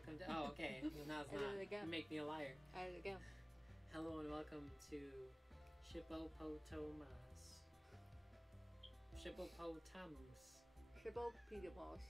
welcome to. Oh, okay. Now it's not. it make me a liar. I did it again. Hello and welcome to Shipppopotamus. Shipppopotamus. Triple peanut balls.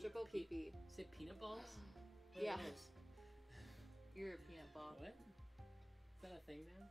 Triple pee pee. Is it peanut balls? What Yeah. You're a peanut ball. What? Is that a thing now?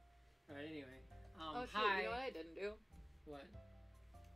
Alright, anyway. Um, Oh shoot! hi. You know what I didn't do? What?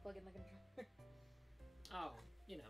Plug in the controller. Oh, you know.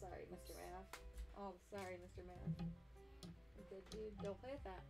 Sorry, Mr. Math. Oh, sorry, Mr. Math. Good dude. Don't play with that.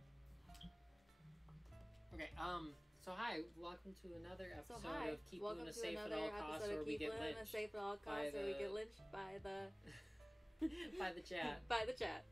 Okay, um, so hi, welcome to another So episode hi, of Keep welcome Luna to Safe at All Costs episode or of we Keep get Luna lynched Safe at All by Costs, or we the- get lynched by the by the chat. by the chat.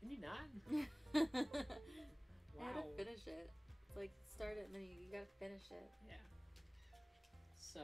Can you not? I Wow. to finish it. It's like start it and then you, you gotta finish it. Yeah. So,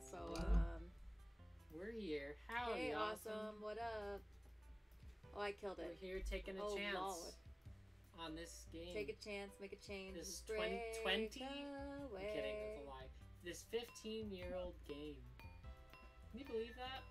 So um, we're here. Howdy, hey, awesome. What up? Oh, I killed it. We're here taking a Oh, chance Lord. on this game. Take a chance, make a change. This and 20 20? I'm kidding, that's a lie. This 15 year old game. Can you believe that?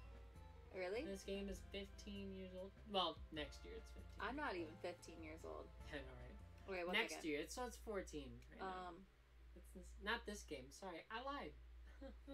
Really? This game is 15 years old. Well, next year it's 15. I'm not even 15 years old. I know, right? Wait, next year, it's, so it's 14 right now. Um, It's this, not this game. Sorry, I lied.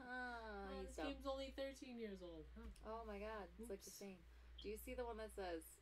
ah, Oh, this game's only 13 years old. Huh. Oh my god, it's like the Oops. same. Do you see the one that says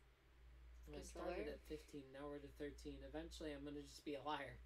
I started at 15, now we're to 13. Eventually, I'm gonna just be a liar.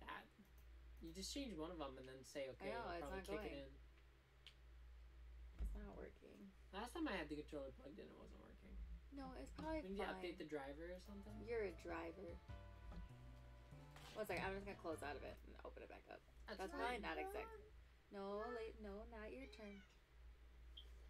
That. You just change one of them and then say, okay, know, I'll it's probably not kick going. it in. it's not working? Last time I had the controller plugged in, it wasn't working. No, it's probably need to fine. update the driver or something. You're a driver. One second, I'm just gonna close out of it and open it back up. That's probably not exact. No, late. No, not your turn.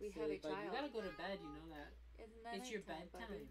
We Silly have a child. You gotta go to bed, you know that. Isn't that it's your nighttime, bedtime. buddy?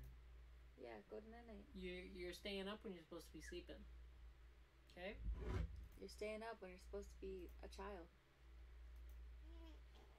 Yeah, go to night night. You you're staying up when you're supposed to be sleeping. Okay. You're staying up when you're supposed to be a child.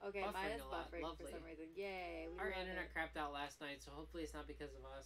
Okay, Buffering mine is buffering Lovely. for some reason. Yay! We Our internet it. crapped out last night, so hopefully it's not because of us.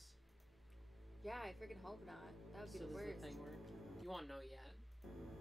Yeah, I freaking hope not. That would be so the does worst. the thing work? You won't know yet.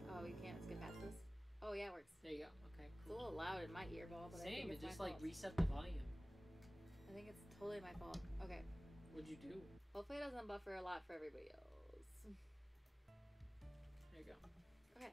Oh, you can't skip past this. Oh yeah, it works. There you go. Okay. It's a little loud in my earball, but I Same. It just like reset the volume. I think it's totally my fault. Okay. What'd you do? Hopefully it doesn't buffer a lot for everybody else. There you go. Okay.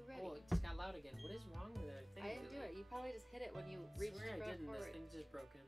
Who ready? Oh, it just got loud again. What is wrong with it? I didn't do it. You probably just hit it when you reached swear I didn't. This thing's just broken.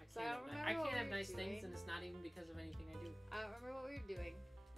I can't, So I don't have, I can't have nice things, and it's not even because of anything I do. I don't remember what we were doing.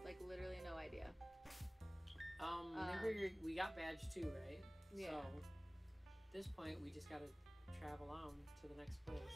Like literally no idea. Um, whenever we got badge two, right? Yeah. So, at this point, we just gotta travel on to the next place.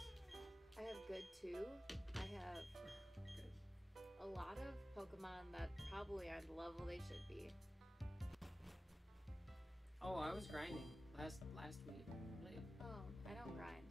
I have good too. I have Good. a lot of Pokemon that probably aren't the level they should be. Oh, I was grinding last last week. Wait, Oh, I don't grind.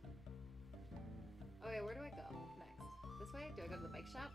Okay, where do I go next? This way? Do I go to the bike shop?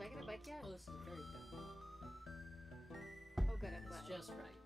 Did I get a bike yet? Oh, this is very good. Oh, good, I'm It's just right.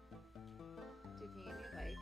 Dude, can you give me a bike?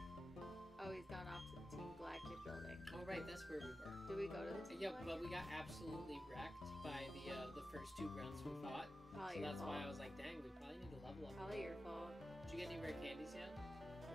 Oh, he's gone off to the Team Galactic building. Oh, right, that's where we were. Did we go to the Team Yeah, Galactic? but we got absolutely wrecked by the uh, the first two grunts we fought. Probably So your that's fault. why I was like, dang, we probably need to level up. Probably your fault. Did you get any rare candies yet?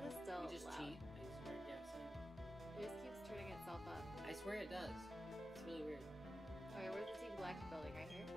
This is still we just loud. cheat. I swear, yeah, same. It just keeps turning itself up. I swear it does. It's really weird. Okay, where's the Team Galactic building? Right here?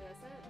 This it?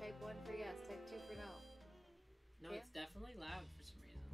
Type 1 for yes, type 2 for no. No, Yeah? it's definitely loud for some reason.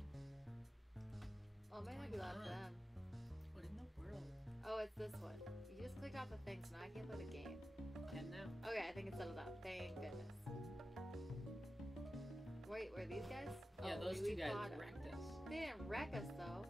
Oh, it might not be loud for them. What in the world? Oh, it's this one. You just clicked off the thing, so now I can't play the game. And now? Okay, I think it's settled out. Thank goodness. Wait, were these guys? Yeah, Oh, those two guys wrecked us. They didn't wreck us, though.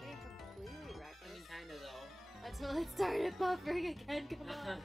They didn't completely wreck I mean, kind of though. Until it started buffering again. Come on.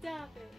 stop it.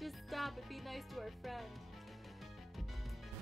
Just stop it. Be nice to our friend.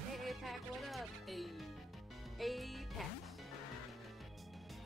Hey, APAC, what up? Hey, APAC.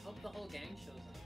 hope the whole gang shows up.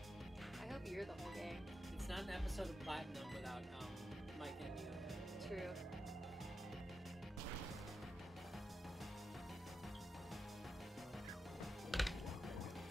I hope you're the whole gang. It's not an episode of Platinum without um Mike and you. True.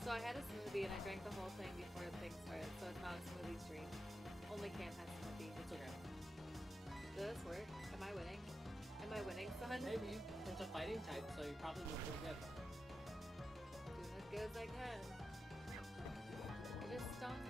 So I had a smoothie and I drank the whole thing before the thing started, so it's not a smoothie stream. Only Cam has smoothie. It's okay. Does this work? Am I winning? Am I winning, son? Maybe. it's a fighting type, so you're probably doing pretty good. Doing as good as I can. It just stung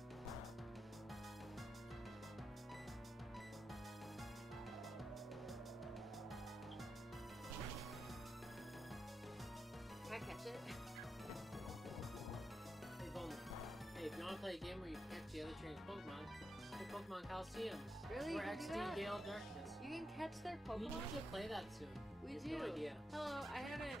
play a game where you catch the other train's Pokemon, play Pokemon Colosseum Really? or You can do XD that? Gale Darkness. You can catch their Pokemon? We Pokemon? need to play that soon. We You do. have No idea. Hello, I haven't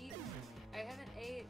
eaten. I haven't ate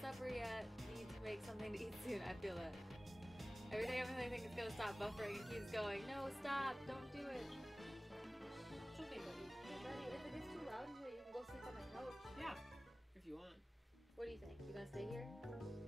supper yet. Need to make something to eat soon. I feel it. Every day I'm think it's gonna stop buffering, it keeps going. No, stop! Don't do it. It's okay, buddy. Buddy, if it gets too loud in here, you can go sleep on the couch. Yeah, if you want. What do you think? You gonna stay here?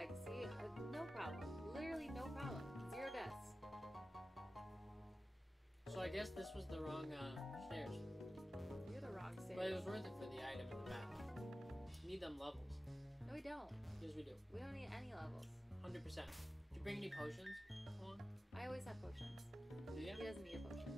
Alright, cool. I can see. Uh, no problem. Literally no problem. Zero deaths. So I guess this was the wrong uh, stairs, You're the wrong stairs. but it was worth it for the item in the back. Need them levels. No, we don't. Yes, we do. We don't need any levels. Hundred percent. Did you bring any potions along? I always have potions. Do you? He doesn't need a potion.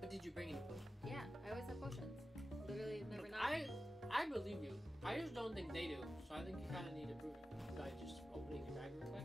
But did you bring any potions? I believe you. I just don't think they do. So I think you kind of need to prove it by just opening your bag real quick.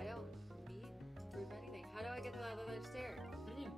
I don't need to prove anything. How do I get to that other stair? What do you mean?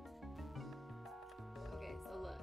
Okay, so look.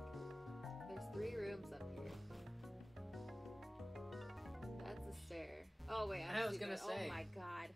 There's three rooms up here. That's a stair. Oh wait, I'm I was gonna oh say. Oh my god.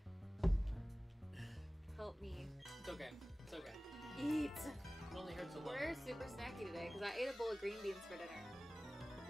Help me. It's okay. It's okay. Eat. It only hurts a little. We're super snacky today because I ate a bowl of green beans for dinner.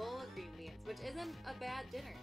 Bowl of green beans, which isn't a bad dinner.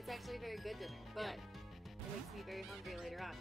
It's actually a very good dinner, but it makes me very hungry later on.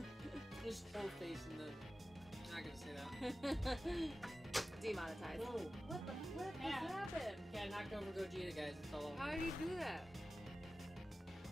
His whole face in the. I'm not gonna say that. Demonetized. No. What the flip Yeah. just happened? Yeah, knocked over Gogeta, guys. It's all over. How did you do that?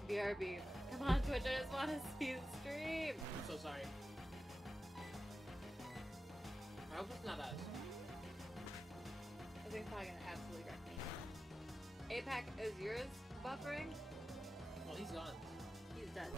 BRB. Come on, Twitch, I just want to see the stream. I'm so sorry. I hope it's not us. I think probably gonna absolutely wreck me. APAC, is yours buffering? Well, he's gone. He's dead.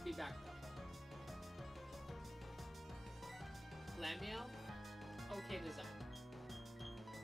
Be back though. Glameow, okay design.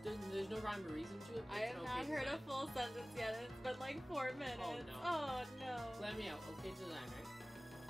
There- There's no rhyme or reason to it. I have an not okay heard a full sentence yet, it's been like four minutes. Oh no. Oh no. Glameow, okay design, right?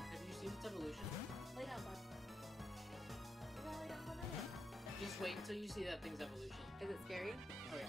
Have you seen its evolution? Lay down, bud. You gotta lay down for a minute. Just wait until you see that thing's evolution. Is it scary? Oh yeah.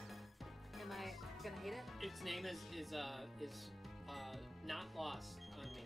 Am I gonna hate it? Its name is is uh is uh not lost on me,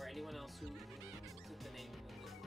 or anyone else who took the name and then looked.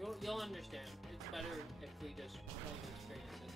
You'll you'll understand. It's better if we just try to experience it.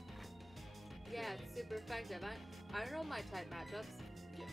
Yeah, it's super effective. I, I don't know my type matchups. You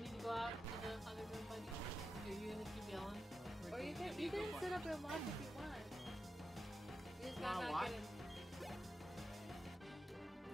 need to go out to the other room, buddy. Are you gonna keep yelling? Or you can you can sit up and watch if you just Wanna not watch? get in.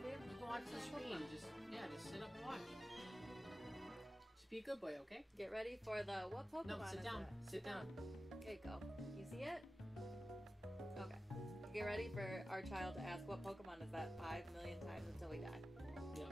You can watch the screen. Just yeah, just sit up and watch. Just be a good boy, okay? Get ready for the what Pokemon No, sit down. that? Sit down. You go. You see it? Okay. Get ready for our child to ask what Pokemon is that five million times until we die. Yeah.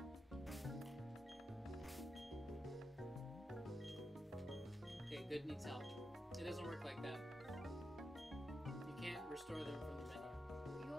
Okay, good needs help. It doesn't work like that. You can't restore them from the menu.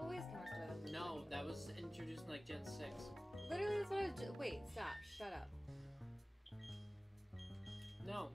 Always can restore them. No, that was introduced in like Gen 6. menu. Literally, that's what I was. Ju- Wait, stop. Shut up. No,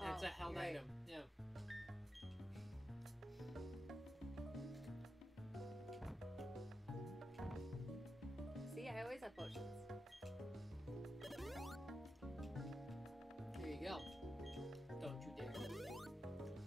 Oh, a held right. item. Yeah. See, I always have potions. There you go. Don't you dare.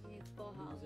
He needs full health.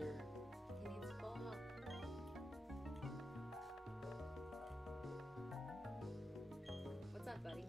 Buddy?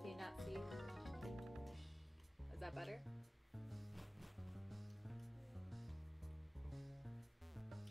Can you not see? Is that better?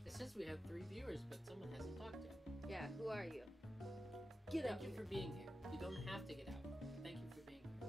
It says we have three viewers, but someone hasn't talked yet. Yeah. Who are you? Get Thank out. you for being here. You don't have to get out. Thank you for being here.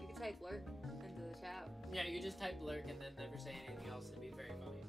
You can type lurk into the chat. Yeah, you just type lurk and then never say anything else. It'd be very funny.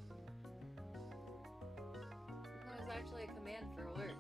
No, there's actually a command for lurk.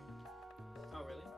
Oh, really?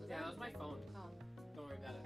Was Yeah, that? was my phone. Oh. Don't worry about it.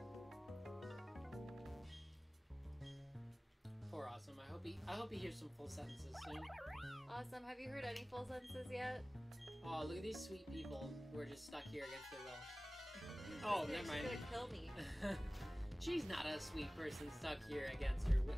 Poor awesome. I hope he I hope he hears some full sentences soon. Awesome. Have you heard any full sentences yet? Oh, look at these sweet people who are just stuck here against their will. Oh, She's never mind. gonna kill me. She's not a sweet person stuck here against her will.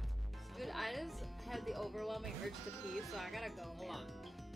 Dude, I just had the overwhelming urge to pee, so I gotta go, Hold man. on.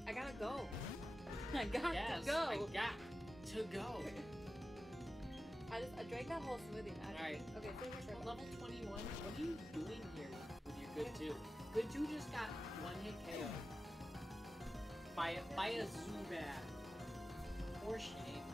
I gotta go. I got Yes, to go. I got to go. I just I drank that whole smoothie. Alright. Okay, so here's Level 21, what are you doing here with your good two? Good two just got one hit KO. By a, by a Zubat. For shame.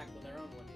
Back with our own one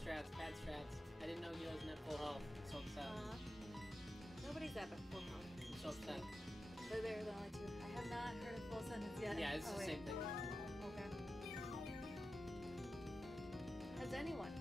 strats, bad strats. I didn't know he wasn't at full health. I'm so upset. Uh, nobody's at full health. I'm so upset. But they're the only two. I have not heard a full sentence yet. Yeah, it's oh, the wait. same thing. Okay. Has anyone?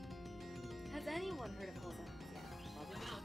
Has anyone heard a full sentence yet? Probably not.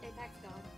Apex. Gone.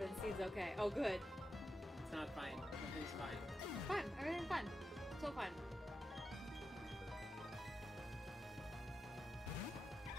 My laptop okay. Oh, good. It's not fine. Nothing's fine. Fine. Everything's fine. So fine.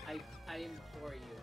I I implore you.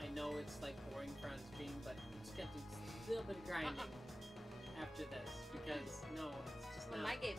I know it's like boring for on stream, but just get to a little bit of grinding Uh-uh. after this because no, it's just not. my game.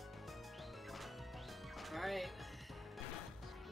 All right.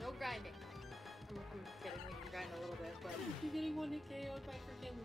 No grinding. I'm, I'm kidding. We can grind a little bit, but You're getting one hit KO'd by freaking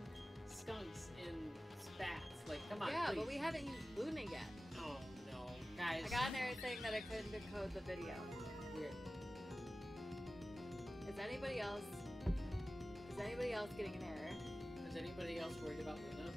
skunks and spats. Like, come on, yeah, please. but we haven't used Luna yet. Oh no, guys. I got an error saying that I couldn't decode the video. Weird. Is anybody else? Is anybody else getting an error? Is anybody else worried about Luna?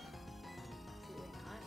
Absolutely not.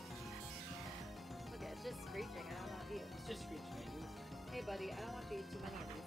Look, it's just screeching. I don't want you. It's just screeching. Hey, buddy, I don't want you to eat too many of these.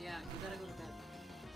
Yeah, you gotta go to bed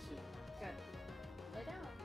soon. Good. Lay down.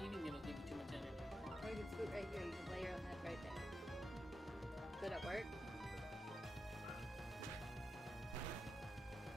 Eating it'll give you too much energy. Or you can scoot right here. You can lay your own head right there. Did it work?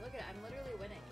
Look at it. I'm literally winning.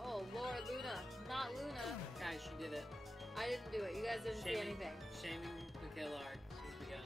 Oh, Lord, Luna. Not Luna. Guys, she did it. I didn't do it. You guys didn't see anything. shaming Michaela Art has begun.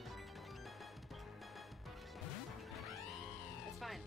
It's fine.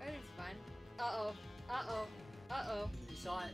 Everything's fine. Uh-oh. Uh-oh. Uh-oh. You saw it.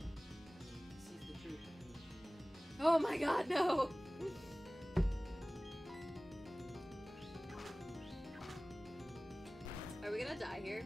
Sees the truth. Oh my god, no! Are we gonna die here?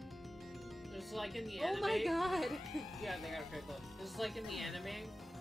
Just like in the Oh my god! Yeah, they got a critical. Just like in the anime.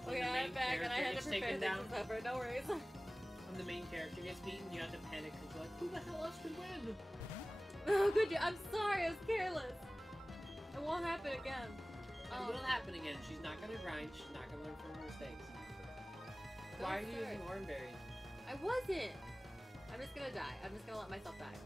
Okay, the I'm back and I had to prepare down. suffer. No worries. When the main character gets beaten, you have to panic because you're like, who the hell else could win? Oh, good job. I'm sorry. I was careless. It won't happen again. It Oh. will happen again. She's not gonna grind. She's not gonna learn from her mistakes. Why are you using orange? I wasn't. I'm just gonna die. I'm just gonna let myself die.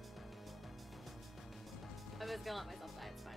I'm just gonna let myself die. It's fine.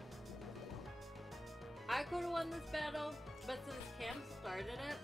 I could have won this battle, but since Cam started it,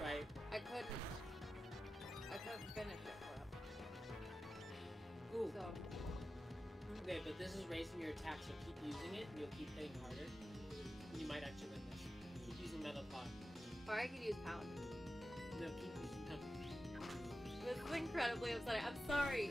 Right. I couldn't. I couldn't finish it for him. So Okay, but this is raising your attack, so keep using it, and you'll keep hitting harder. You might actually win this. Keep using metal pod. or I could use pound. No, keep using him. This is incredibly upsetting. I'm sorry.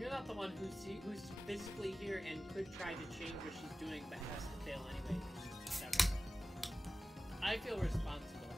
You're not the one who's see, who's physically here and could try to change what she's doing, but has to fail anyway. She's too stubborn. I feel responsible.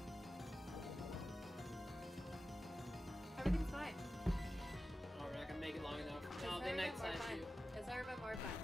Everything's fine. Oh, we're not gonna make it long enough. No, It's they never night been more slash you. It's never been more fun.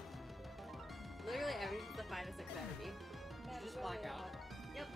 Literally everything's the finest it could ever be. Did you just black out? Yep.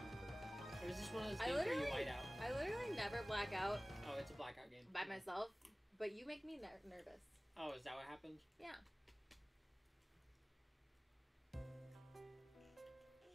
Or is this one of those I games where you white out? I literally never black out Oh, it's a blackout game. by myself, but you make me ner- nervous. Oh, is that what happens? Yeah.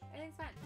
Everything's fine.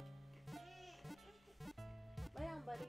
Lay down, buddy.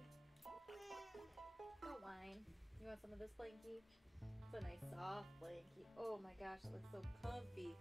Don't whine. You want some of this blankie? It's a nice soft blankie. Oh my gosh, it looks so comfy.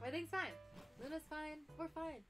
Everything's fine. Luna's fine. We're fine.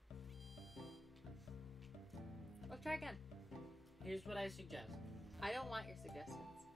Let's try again. Here's what I suggest. I don't want your suggestions.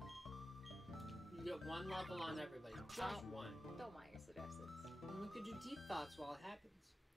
You get one level on everybody. Just one. Don't want your suggestions. And we could do deep thoughts while it happens.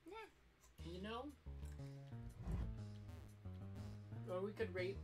Nah. You know? Or we could rate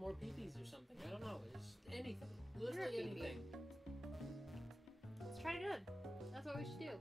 more peepees or something. I don't know. It's anything. Literally You're a peepee. anything. Let's try it again. That's what we should do.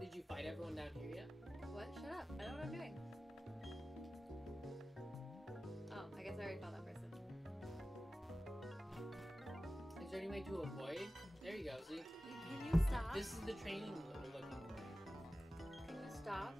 Did you fight everyone down here yet? What? Shut up. I know what I'm doing. Oh, I guess I already found that person. Is there any way to avoid? There you go, see? Can you stop? This is the training that we're looking for. Can you stop?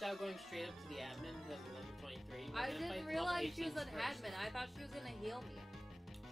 Of going straight up to the admin a level 23, we're I didn't realize she was an first. admin. I thought she was gonna heal me.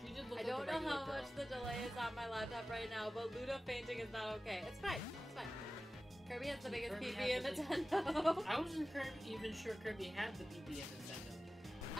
She did look I don't a know how girl. much the delay is on my laptop right now, but Luna fainting is not okay. It's fine. It's fine. Kirby has the biggest Kirby PP in the Nintendo. I wasn't even sure Kirby had the PP in Nintendo.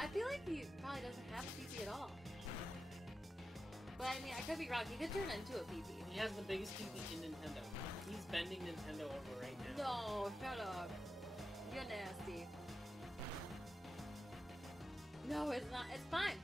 I feel like he probably doesn't have a PP at all. But I mean, I could be wrong. He could turn into a PP. He has the biggest PP in Nintendo. He's bending Nintendo over right now. No, shut up. You're nasty. No, it's not. It's fine.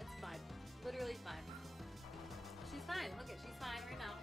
It's fine. Literally fine. She's fine. Look at she's fine right now.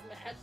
Smash.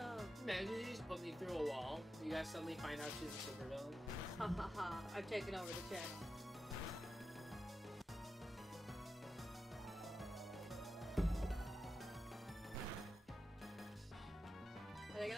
oh, Imagine you just put me through a wall. You guys suddenly find out she's a supervillain. ha ha ha. I've taken over the channel.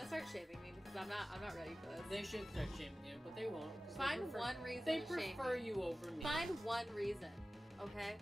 Gonna start shaving me? Because I'm not. I'm not ready for this. They should start shaming you, but they won't. Find they prefer, one reason They prefer you over me. Find one reason, okay?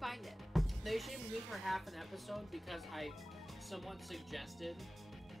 Find it. They shamed me for half an episode because I somewhat suggested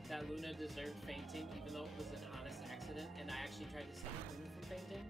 that Luna deserved fainting, even though it was an honest accident, and I actually tried to stop Luna from fainting.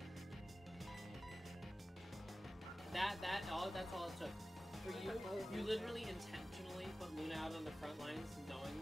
That that all that's all it took. For you, you literally intentionally put Luna out on the front lines, knowing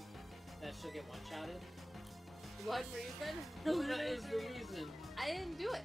that she'll get one shotted. One reason? Luna is the reason. I didn't do it.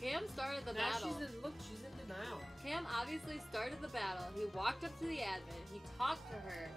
Cam started the now battle. she's in look, she's in denial. Cam obviously started the battle. He walked up to the admin. He talked to her,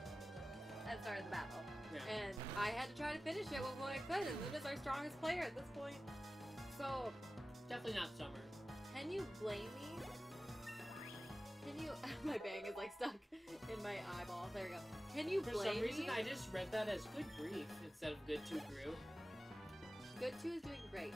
and started the battle. Yeah. And I had to try to finish it with what I could. And Luna's our strongest player at this point. So Definitely not summer. Can you blame me? Can you? my bang is like stuck in my eyeball. There we go. Can you For blame some reason, me? I just read that as good grief instead of good to grew. Good two is doing great.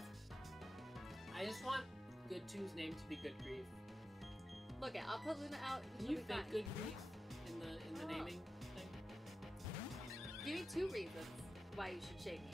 I just want good two's name to be good grief. Look. I'll put Luna out. Can you fit good grief in the in the Oh. naming thing? Give me two reasons why you should shake me.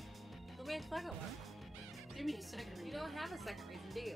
Me a second one. Give me a second. You don't have a second reason, do you?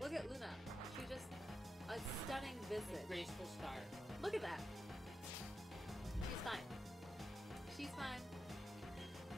Look at Luna. She's just a stunning A visit. graceful star. Look at that. She's fine. She's fine.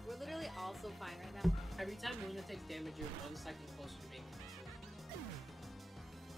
We're literally all so fine right now. Every time Luna takes damage, you're one second closer to making it.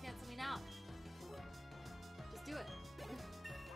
Cancel me now. Just do it.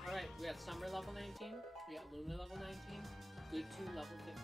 Alright, we got Summer level 19. We got Luna level 19. Good 2 level 15.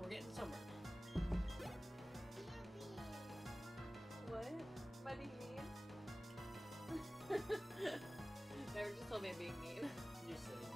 We're getting Summer. What? Am I being mean? Never just told me I'm being mean. You're silly.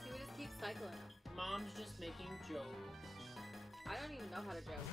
See, we just keep cycling mom's just making jokes. I don't even know how to joke.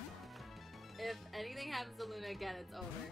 If anything happens to Luna again, it's over.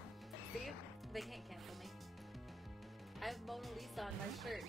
See? They can't cancel me. I have Mona Lisa on my shirt.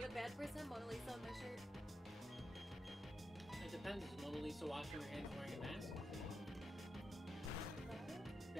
Would a bad person have Mona Lisa on my shirt? It depends. Is Mona Lisa washing her hands wearing a mask?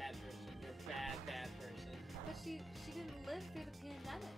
Bad person. You're a bad, bad person. But she she didn't live through the pandemic.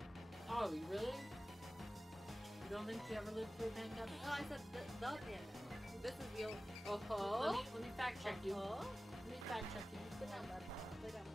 Oh, you really? You don't think she ever lived through a pandemic? No, I said the, the pandemic. This is the old. Oh Let ho. me, let me fact check you. Oh. Let me fact check you. Sit down, bud. Lay down.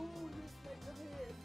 Ooh, you smacked the head.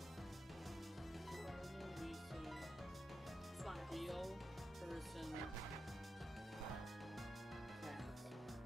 Smile. real person.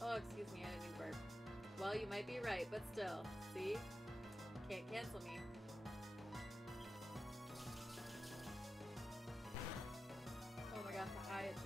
Oh, excuse me, I didn't burp. Well, you might be right, but still. See? Can't cancel me. Oh my god, the eye itches.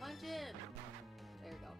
Punch in! There we go.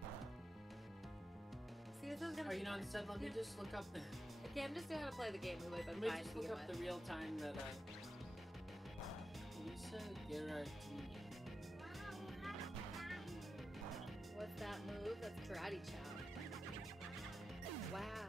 See, this is gonna Are you not instead? Let me just look up the. Okay, I'm just doing how to play the game. We have Let me just look up with. the real time that uh. Lisa Gherardini. What's that move? That's karate chop. Wow.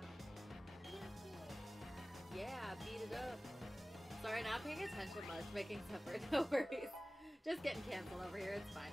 Yeah, beat it up. Sorry, not paying attention much, making supper. No worries. Just getting canceled over here. It's fine.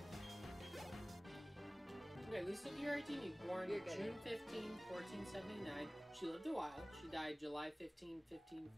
Okay, Lisa Gherardini, born. June 15, 1479. She lived a while. She died July 15,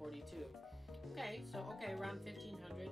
1542. Okay, so okay, around 1500.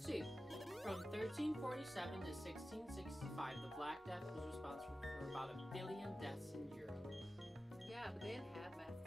See. From 1347 to 1665, the Black Death was responsible for about a billion deaths in Europe. Yeah, but they didn't have masks.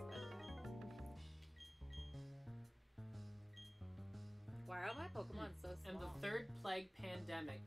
Why are my Pokemon so small? And the third plague pandemic.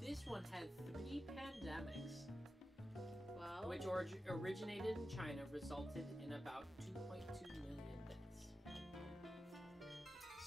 This one had three pandemics, well, which orig- originated in China, resulted in about 2.2 million deaths.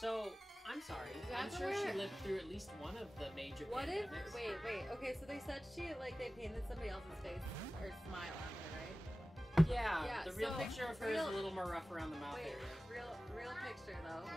So, I'm sorry. I'm sure she lived through at least one of the major what if? Wait, wait. Okay, so they said she like they painted somebody else's face or smile on her, right? Yeah, Yeah, the real so, picture of her is a little more rough around the mouth Wait, area. real, real picture though.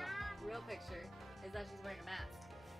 Real picture is that she's wearing a mask.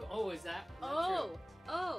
Oh, is that? is that Oh, true? oh.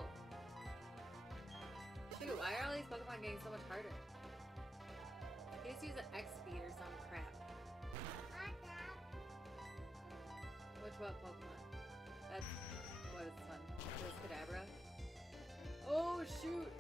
Shoot, why are all these Pokemon getting so much harder? He just use an X speed or some crap. Which what Pokemon? This Kadabra. Oh shoot!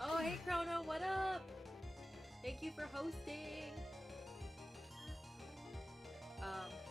Oh hey Chrono, what up? Thank you for hosting. Um.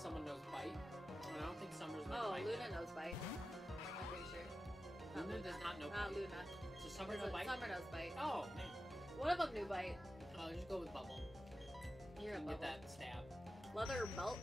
Someone knows bite. And I don't think Summer's knows Oh, bite. Luna knows bite. I'm pretty sure. Not Luna does not know Not bite. Luna. So Summer it- bite. Summer knows bite. Oh, man. One of them knew bite. I'll just go with bubble. You're a and get that stab. Leather belt.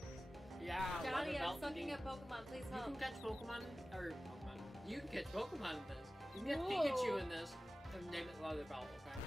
Yeah. Johnny, leather I'm sucking at Pokemon. Please help. You can catch Pokemon or Pokemon. You can catch Pokemon in this. You can get Whoa. Pikachu in this. And name it Leather Belt. Okay.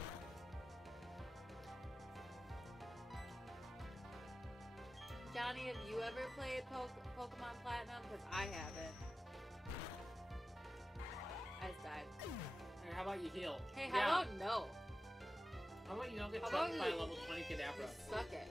Johnny, have you ever played po- Pokemon Platinum? Because I haven't. I just died. Or how about you heal? Hey, Yeah. how about no? How about you don't get How by level 20 Kadabra? Suck it.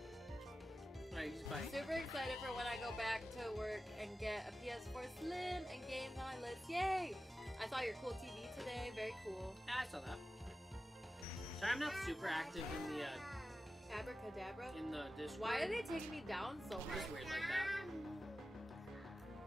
Alright, bite. Super excited for when I go back to work and get a PS4 Slim and games on my list. Yay! I saw your cool TV today. Very cool. Yeah, I saw that. Sorry, I'm not super active in the uh, Abracadabra. in the Discord. Why are they taking me down so hard? just weird like that?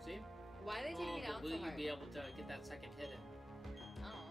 See? Why are they taking Oh, me down will so you hard? be able to get that second hit in? Oh.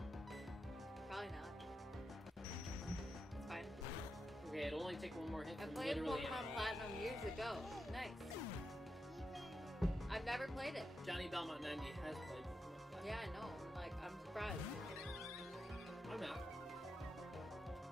Probably not. It's fine. Okay, it'll only take one more hit I from played literally Pokemon. Platinum years ago. Nice. I've never played it. Johnny Belmont 90 has played Pokemon Platinum. Yeah, I know. Like, I'm surprised. I'm not.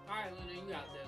Alright, Luna, you got this.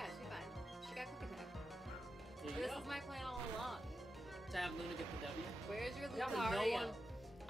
Yeah, she's fine. She got attack. There This go. is my plan all along. To have Luna get the W. Where's your Yeah, Lucario? no one,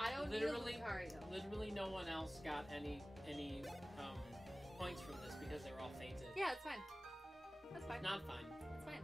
I don't literally- need Lucario. literally no one else got any any um, points from this because they were all fainted. Yeah, it's fine. That's fine. Not fine. It's fine.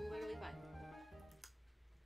Literally fine.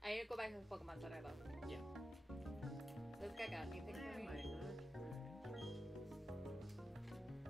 I need to go back to the Pokemon Center though. Yeah. This guy got anything for me?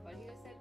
What did he just say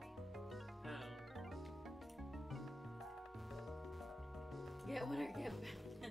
Get winner, get back.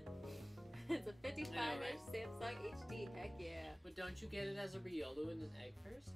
it's a 55 know, right? inch Samsung HD. Heck yeah. but don't you get it as a Riolu and an egg first?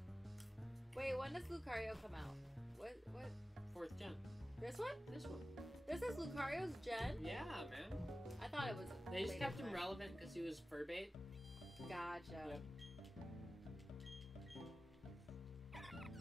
Wait, when does Lucario come out? What? What? Fourth gen. This one? This one. This is Lucario's gen? Yeah, man. I thought it was. They just kept him gen. relevant because he was fur bait. Gotcha. Yep.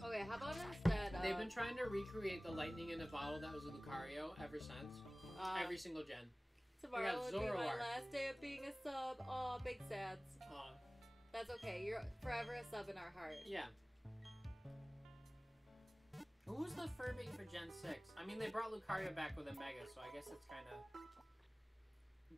Okay, how about instead of They've been trying to recreate the lightning in a bottle that was a Lucario ever since. uh, Every single gen. tomorrow got would be my last day of being a sub. Oh, big sads. Uh, That's okay. You're forever a sub in our heart. yeah. Who's the fur bait for Gen 6? I mean, they brought Lucario back with a Mega, so I guess it's kind of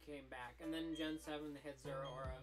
came back. And then Gen 7, they had Zeraora.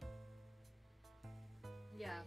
Yeah.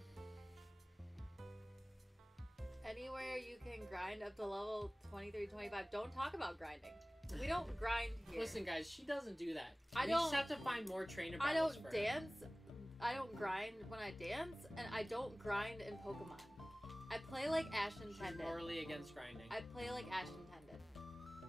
Anywhere you can grind up to level 23, 25. Don't talk about grinding. We don't grind here. Listen, guys, she doesn't do that. I we don't- just have to find more trainer I don't for her. dance. I don't grind when I dance, and I don't grind in Pokemon. I play like Ash She's intended. morally against grinding. I play like Ash intended.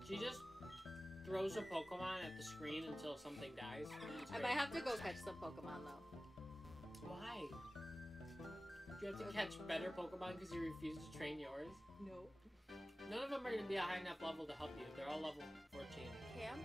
She just throws a Pokemon at the screen until something dies. I might have to go catch some Pokemon though. Why? Do you have to catch better Pokemon because you refuse to train yours? No. None of them are going to be a high enough level to help you. They're all level 14. Cam?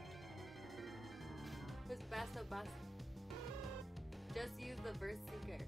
Who's Basto Bast? Just use the Versus Seeker.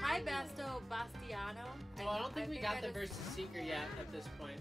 Hi, Basto Bastiano. Well, I don't think we got the I just- Versus Seeker yet at this point.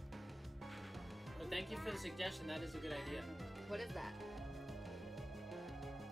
But thank you for the suggestion. That is a good idea. What is that?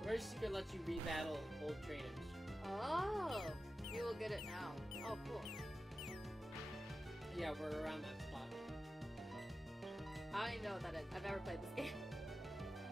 The Versus Seeker lets you rebattle old trainers. Oh, you will get it now. Oh, cool. Yeah, we're around that. I don't even know what that is. I've never played this game.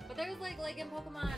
But there's like like in Pokemon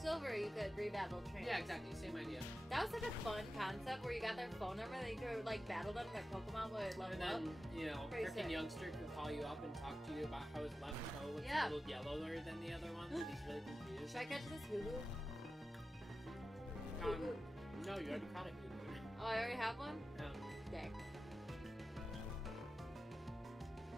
Silver, you could rebattle trainers. Yeah, exactly. Same idea. That was such a fun concept where you got their phone number, then you could like battle them, and their Pokemon would level And up. you know, Pretty freaking youngster could call you up and talk to you about how his left toe looks Yeah. a little yellower than the other ones, and he's really confused. Should I catch this Hulu? Um, no, you already caught it. Hoover. Oh, I already have one. Um, Dang.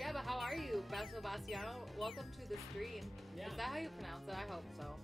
Yeah, but how are you, Basto Bastiano? Welcome to the stream. yeah. Is that how you pronounce it? I hope so.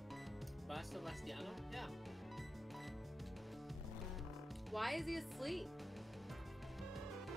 Basta Bastiano? Yeah. Why is he asleep?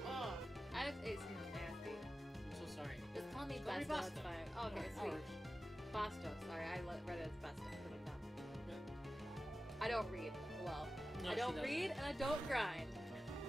Oh, I have ate something nasty. I'm so sorry. Just call me me Basto. It's fine. Oh, okay, sweet. Basto. Sorry, I read it as Basto. Put it down. Yeah. I don't read. Well, No, I don't read and I don't grind.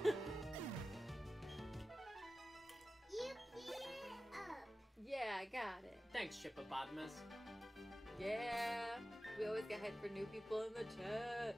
Yeah, I got it. Thanks, Shipppopotamus. Yeah, we always get hyped for new people in the chat.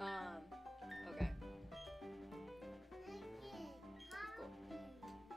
Um, okay. Cool.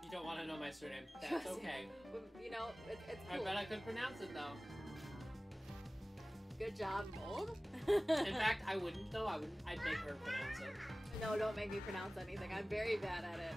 You don't want to know my surname. That's okay. You know, it, it's I bet I could pronounce it though. Good job, mold. In fact, I wouldn't though. I would. I'd make her pronounce it. no, don't make me pronounce anything. I'm very bad at it.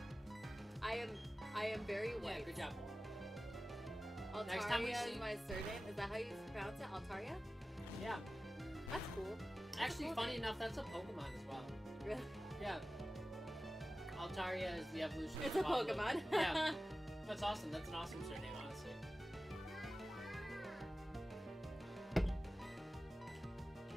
I am, I am very Yeah, white. good job. Altaria Next time we see- is my surname. Is that how you pronounce it? Altaria? Yeah. That's cool. Actually, cool funny enough, that's a Pokemon as well. Really? Yeah. Altaria is the evolution It's of a Swablu. Pokemon. yeah. That's awesome. That's an awesome surname, honestly.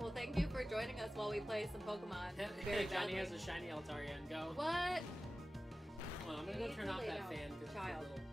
well, thank you for joining us while we play some Pokemon. Very Johnny badly. has a shiny Altaria and go. What? Well, I'm gonna go turn off that fan because it's a little, a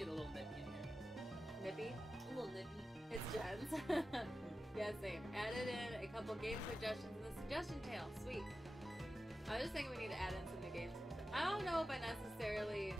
get a little nippy in here. Nippy? A little nippy. It's Jen's. Yeah, same. Added in a couple game suggestions in the suggestion tail. Sweet. I was just thinking we need to add in some new games. I don't know if I necessarily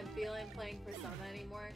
am feeling playing Persona anymore.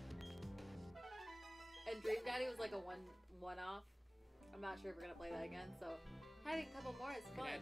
And Dream Daddy was like a one one off. I'm not sure if we're gonna play that again, so having a couple more is fun.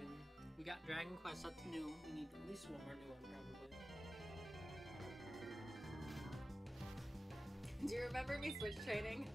we got Dragon Quest, up to new. We need at least one more new one, Do you remember me switch training?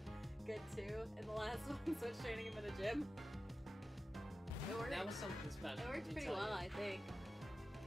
Good too. In the last one, switch training him in a gym. It worked. That was something special. It worked pretty well, you. I think.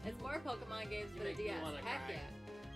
It's more Pokemon games You for the DS. Heck yeah.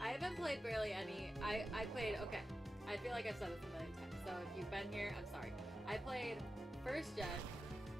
I haven't played barely any. I I played. Okay, I feel like I've said this a million times. So if you've been here, I'm sorry. I played first gen.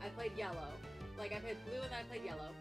I played yellow. Like I played blue and then I played yellow,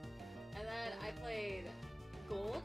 and then I played gold,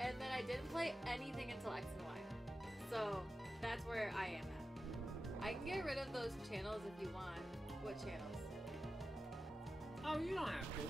and then I didn't play anything until X and. So that's where I am at. I can get rid of those channels if you want. What channels? Oh, you don't have to.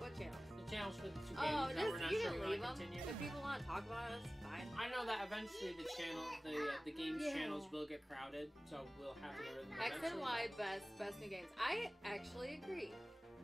What channels? The channels for the two games Oh, that just we're not you sure can we leave want them. to continue. If people want to talk about us, fine. I know that eventually the channel, the uh, the games Yeah. channels will get crowded, so we'll have to get rid of them. X and. Y best best new games. I actually agree.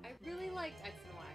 I really liked X and Y.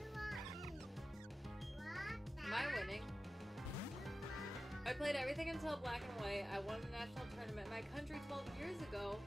You want me? What? Am I winning? I played everything until Black and White. I won a national tournament in my country 12 years ago.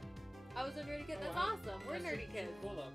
I was a nerdy kid. That's Oh, wow. awesome. We're That's nerdy kids. Cool though.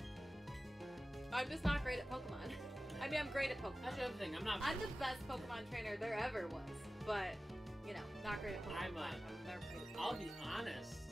I'm just not great at Pokemon. I mean, I'm great at Pokemon. That's the other thing. I'm not. I'm the best Pokemon trainer there ever was, but you know, not great at Pokemon. I'm, I've never played it. I'll be honest.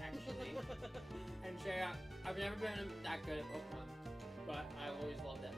Actually, and I- I've never been that good at Pokemon, but I always loved it.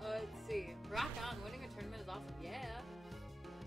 Uh, let's see. Rock on. Winning a tournament is awesome. Yeah.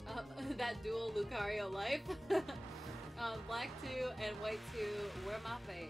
Um, that dual Lucario life. um, black 2 and white 2 were my faves.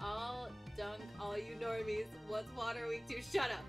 All dunk, all you normies. What's Water Week 2? Shut up.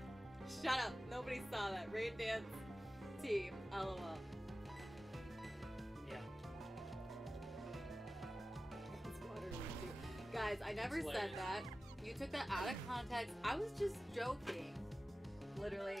Shut up. Nobody saw that. Rain Dance team. LOL. Yeah. What's Water Week 2? Guys, I never said that. You took that out of context. I was just joking. Literally,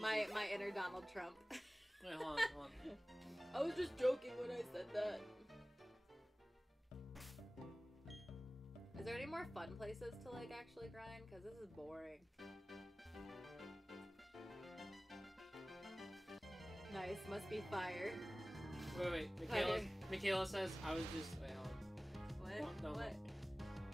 my, my inner Donald Trump. Wait, hold on, hold on. I was just joking when I said that. Is there any more fun places to like actually grind? Cause this is boring. Nice, must be fire. Wait, wait. Michaela, Michaela says I was just. Wait, hold on. What? Don't- don't what?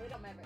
We don't remember.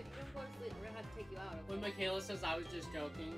If you don't go to sleep, we're gonna have to take you out. When Michaela says I was just joking,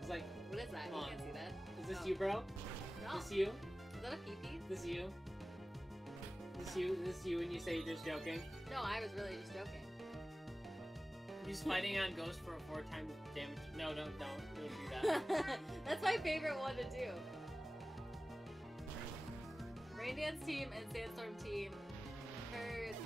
it's like, What is that? You can't see that. is this Oh. you, bro? No. This you? Is that a pee pee? This you? This you? This you? When you say you're just joking? No, I was really just joking. He's fighting on Ghost for a four times damage. No, don't, don't, don't do that. That's my favorite one to do. Rain Dance team and Sandstorm team hurts.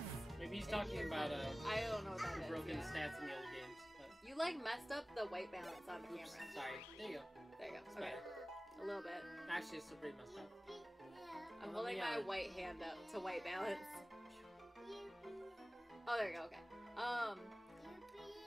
Maybe he's talking your about uh. I don't know what that is. broken yeah. stats in the old games. But, You like messed up the white balance on the oops, camera. sorry. There you go. There you go. It's Okay, better. a little bit. Actually, it's still pretty messed up. I'm Well, holding yeah. my white hand up to white balance. Oh, there you go. Okay. Um,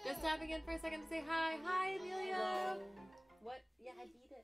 just tapping in for a second to say hi. Hi, Amelia. What? Yeah, I beat it.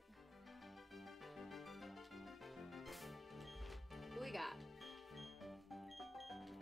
Who we got?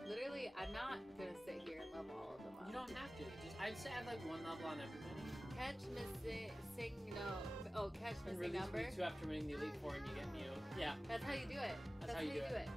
Literally, I'm not gonna sit here and level all of them up. You don't have to. Just I'd say add like one level on everybody. Catch missing, sing no. Oh, catch missing release number. week two after winning the Elite Four and you get Mew. Yeah. That's how you do it. That's how you do it.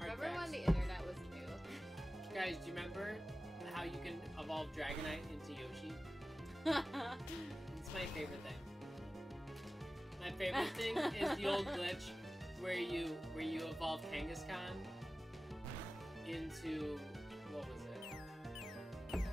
Hard Remember when the internet was new? Guys, do you remember how you can evolve Dragonite into Yoshi? It's my favorite thing. My favorite thing is the old glitch where you where you evolve Kangaskhan into what was it?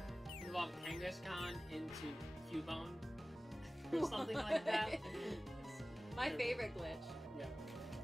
You evolve Kangaskhan into Cubone or something like that. My favorite glitch. Yeah.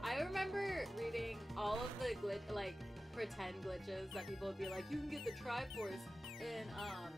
I remember reading all of the glitch, like pretend glitches that people would be like, you can get the Triforce in um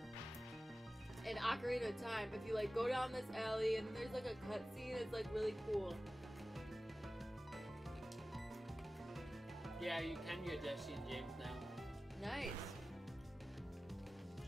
in Ocarina of Time if you like go down this alley and there's like a cutscene. It's like really cool. Yeah, you can get Jesse and James now. Nice.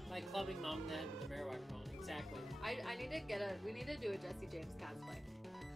Like clubbing mom then with the Marowak phone. exactly. I, I need to get a. We need to do a Jesse James cosplay.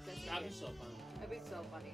Jesse That'd be so fun. That'd be so funny.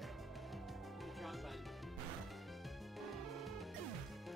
Fun.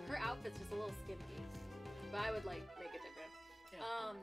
Her outfit's just a little skimpy, but I would like make it different. Yeah. Um.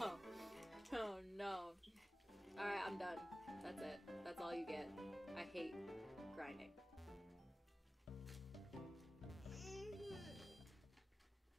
Oh, oh no. All right, I'm done. That's it. That's all you get. I hate grinding.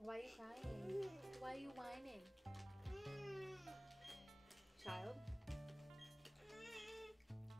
Why are you crying? Why are you whining, child?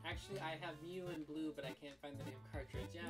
Actually, I have Mew and Blue, but I can't find the name cartridge. Yeah.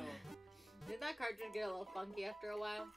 Did that cartridge get a little funky after a while?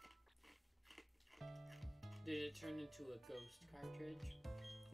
Did it turn into a ghost cartridge?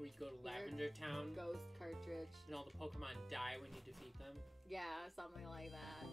Where you go to Lavender Town Ghost cartridge. and all the Pokemon die when you defeat them? Yeah, something like that.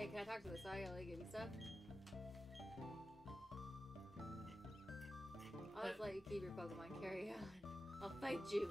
Hey, can I talk to this guy? Like, give me stuff. I'll just let you keep your Pokemon. Carry on. I'll fight you.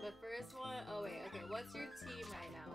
The first one, oh wait, okay. What's your team right now?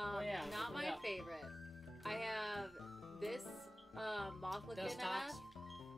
Um, Oh, yeah, not my favorite. I have this moth looking Dustox?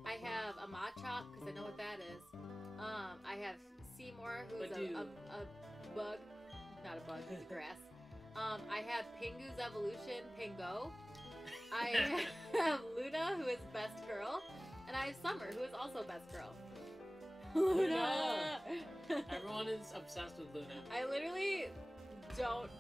I have a Machop because I know what that is. Um, I have Seymour, who's a, a, a bug, not a bug, it's grass. Um, I have Pingu's evolution, Pingo. I have Luna, who is best girl, and I have Summer, who is also best girl. Luna. Everyone is obsessed with Luna. I literally don't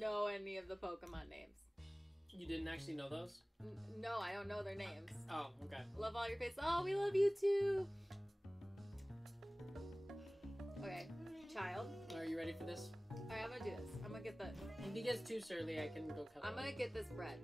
know any of the Pokemon names. You didn't actually know those? N- no, I don't know their names. Oh, okay. Love all your faces. Oh, we love you too. Okay, child. Are you ready for this? Alright, I'm gonna do this. I'm gonna get the. If he gets too surly, I can go cut I'm gonna get this bread.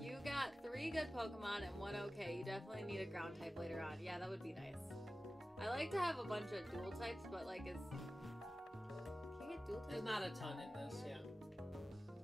You got three good Pokemon and one okay. You definitely need a ground type later on. Yeah, that would be nice. I like to have a bunch of dual types, but like, is can you get dual There's not a ton in this, yeah.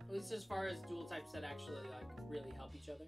At least as far as dual types that actually like really help each other.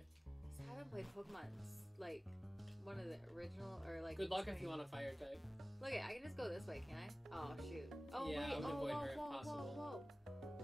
I haven't played Pokemon like one of the original or like. Good luck if you want a fire type. Look, it, I can just go this way, can I? Oh shoot. Oh Yeah, I wait. would oh avoid whoa, her if whoa, possible. whoa,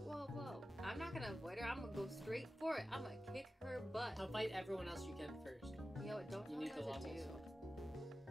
whoa, whoa, whoa. I'm not gonna avoid her. I'm gonna go straight for it. I'm gonna kick her butt. I'll fight everyone else you can first. You know what? Don't You need the what to do.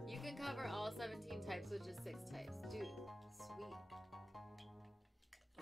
You can cover all 17 types with just six types, dude. Sweet.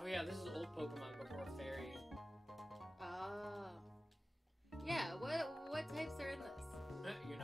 Oh yeah, this is old Pokemon before Fairy. Oh. Yeah. What what types are in this?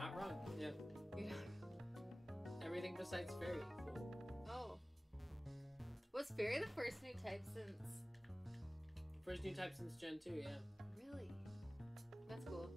Not wrong. Yeah. Know- Everything besides Fairy. Oh. Was Fairy the first new type since? First new type since Gen 2, yeah. Really? That's cool.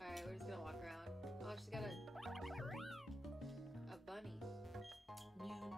Alright, we're just gonna walk around. Oh, she's got a. a bunny. Mew.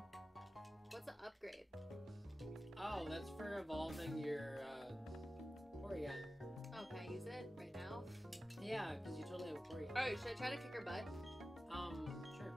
What's an upgrade? Oh, that's for evolving your uh, Porygon. Oh, can I use it right now? Yeah, because you totally have a Alright, should I try to kick her butt? Um, sure.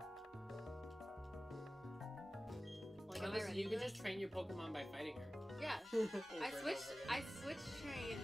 Like, am I Honestly, ready you for could this? just train your Pokemon by fighting her. Yeah. Over I and switched. over I again. switched train.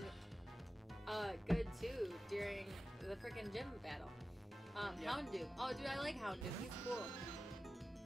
Uh, good too during the freaking gym battle. Um, Yeah. Houndoom. Oh, dude, I like Houndoom. He's cool.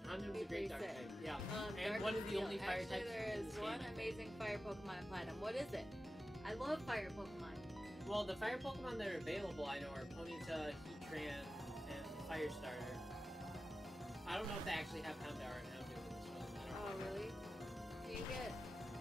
Houndoom's a great dark sick. type. Yeah. Um, And Dark one of the Steel. only fire Actually, types there in is this one game, I think. amazing fire Pokemon in Platinum. What is it? I love fire Pokemon. Well, the fire Pokemon that are available, I know, are Ponyta, Heatran, and Firestarter. I don't know if they actually have Houndour and Houndoom in this one. I don't Oh, remember. really? Can you get?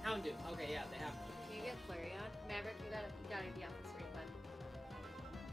Houndoom. Okay, yeah, they have one. Can you get Flareon? Maverick, you gotta, you gotta be on the screen, bud.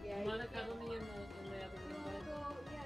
Yeah. you wanna cuddle me in the in the other room? wanna bud? go? Yeah.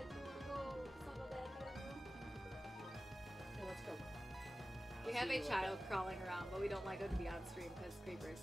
We have a child crawling around, but we don't like her to be on stream because creepers.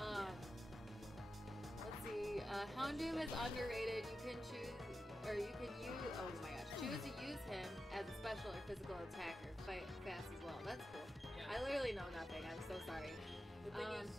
Um, let's see. Uh, Houndoom is underrated. You can choose, or you can use. Oh my gosh, choose to use him as a special or physical attacker. Fight fast as well. That's cool. I literally know nothing. I'm so sorry. The thing Um, is,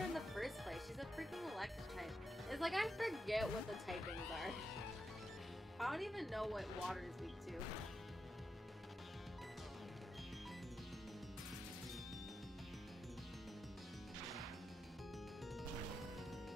her in the first place? She's a freaking electric type. It's like I forget what the typings are. I don't even know what water is weak to.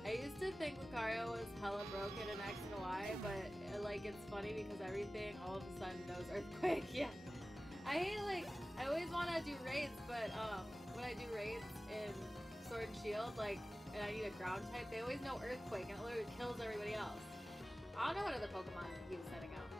I used to think Lucario was hella broken in X and Y, but uh, like it's funny because everything all of a sudden knows Earthquake. Yeah, I hate like I always want to do raids, but um Shield, like and I need a ground type, they always know Earthquake and it literally kills everybody else. I don't know what other Pokemon he was sending out.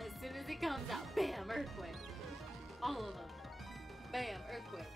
As soon as he comes out, bam, Earthquake. All of them. Bam, Earthquake.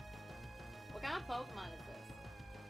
What kind of Pokemon is this?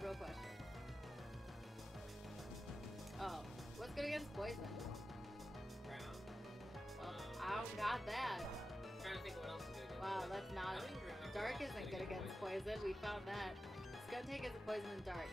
Real question. Oh, what's good against poison? Ground. Well, Um, I don't got that. I'm trying to think what else is good against Wow, poison. that's not. Don't even remember Dark isn't is good against poison. We found that. Skuntank is a poison in dark.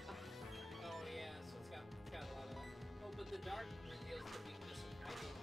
Oh yeah, so it's got, it's got a lot of that. Oh, but the dark reveals the weakness of fighting.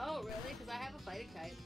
Oh, really? Because I have a fighting type.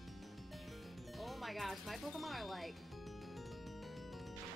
Oh my gosh, my Pokemon are like.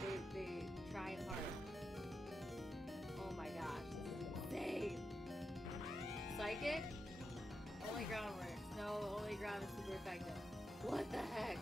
They, they trying hard. Oh my gosh, this is insane. Psychic? Only ground works. No, only ground is super effective. What the heck?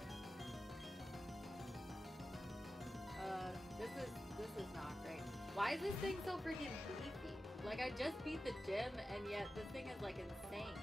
Uh, this is this is not great. Why is this thing so freaking beefy? Like I just beat the gym and yet this thing is like insane.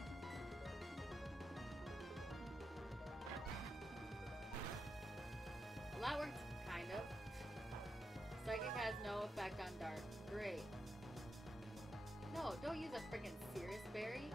Well, that works kind of. Psychic has no effect on dark. Great. No, don't use a freaking Cirrus Berry.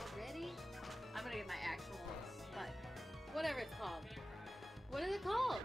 Already? I'm gonna get my actual, but whatever it's called. What is it called?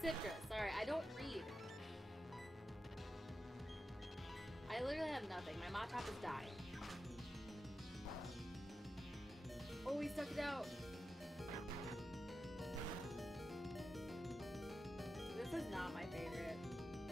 Sitrus. Sorry, I don't read. I literally have nothing. My Machop is dying. Oh, he stuck it out. This is not my favorite.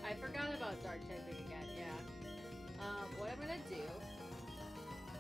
I forgot about dark typing again, yeah. Um, what I'm gonna do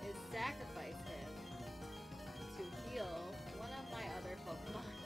is sacrifice him to heal one of my other Pokemon.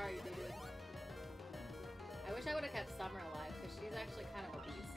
Sorry, dude. I wish I would have kept Summer alive because she's actually kind of a beast.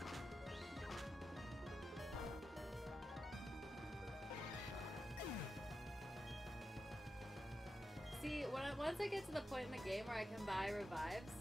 See, when I, once I get to the point in the game where I can buy revives,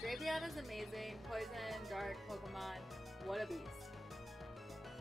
Drapion is amazing. Poison, Dark, Pokemon, what a beast.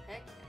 Heck yeah.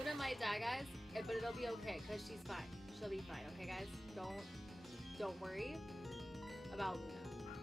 Luna might die, guys, eh, but it'll be okay, because she's fine. She'll be fine, okay, guys? Don't, don't worry about Luna.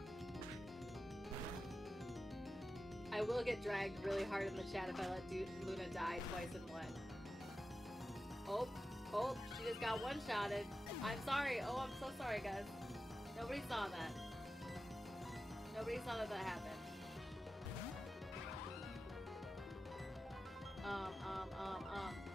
I will get dragged really hard in the chat if I let Du- Luna die twice in one. Oh, oh, she just got one-shotted. I'm sorry. Oh, I'm so sorry, guys. Nobody saw that. Nobody saw that that happened. Um, um, um, um.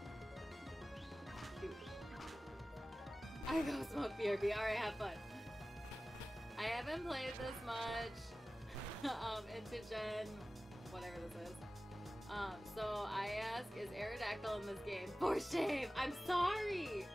I go smoke BRB. Alright, have fun. I haven't played this much um, into Gen, whatever this is. Um, so I ask, is Aerodactyl in this game? For shame! I'm sorry!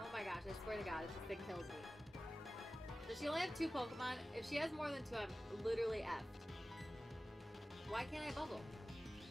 Oh my gosh, I swear to god, this thing kills me. Does she only have two Pokemon? If she has more than two, I'm literally effed. Why can't I bubble?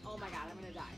Oh my god, I'm gonna die.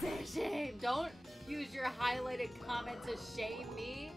Say shame! Don't use your highlighted comment to shame me.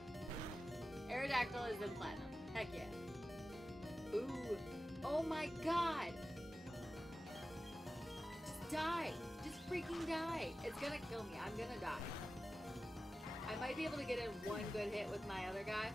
Aerodactyl is in platinum. Heck yeah. Ooh. Oh my god! Just die! Just freaking die! It's gonna kill me. I'm gonna die. I might be able to get in one good hit with my other guy.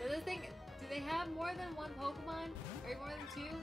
Does this thing... Do they have more than one Pokemon? Or more than two?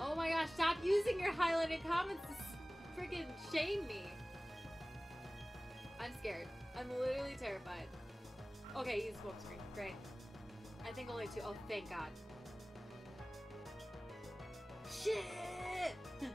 Oh my gosh, stop using your highlighted comments to freaking shame me. I'm scared. I'm literally terrified. Okay, use smoke screen. Great. I think only two. Oh, thank God. Shit!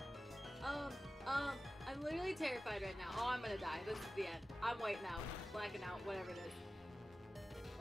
um, um, I'm literally terrified right now. Oh, I'm gonna die. This is the end. I'm whiting out, blacking out, whatever it is.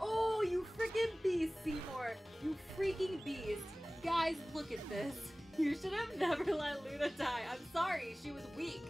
Oh, you freaking beast, Seymour! You freaking beast! Guys, look at this. You should have never let Luna die. I'm sorry, she was weak.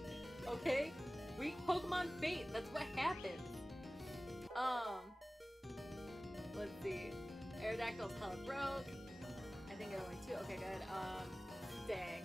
Okay? Weak Pokemon fate. That's what happens. Um, let's see. Aerodactyl's hella broke. I think I only two. Okay, good. Um, dang.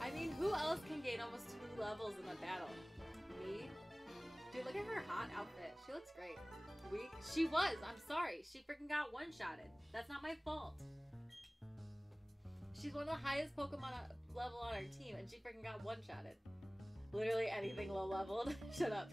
I mean, who else can gain almost two levels in a battle? Me? Dude, look at her hot outfit. She looks great. Weak? She was. I'm sorry. She freaking got one-shotted. That's not my fault. She's one of the highest Pokemon level on our team, and she freaking got one-shotted. Literally anything low leveled. Shut up.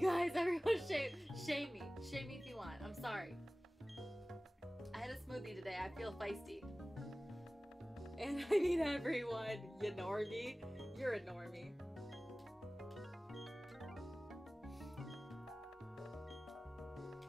Guys, everyone shame shame me. Shame me if you want. I'm sorry. I had a smoothie today. I feel feisty. And I mean everyone, you normie. You're a normie.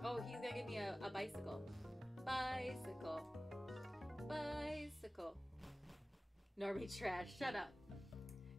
Oh, he's gonna give me a, a bicycle. Bicycle. Bicycle. Normie trash, shut up.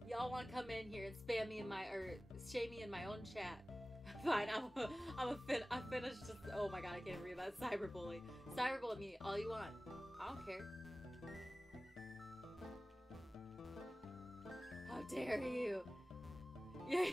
Y'all wanna come in here and spam me in my, or shame me in my own chat. Fine, I'm a, I'm a fin- I finished just, oh my god, I can't read that. Cyberbully. Cyberbully me all you want. I don't care. How dare you? You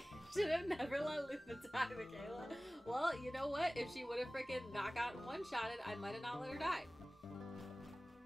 should have never let Luna die, Michaela. Well, you know what? If she would have freaking knockout and one shotted, I might have not let her die.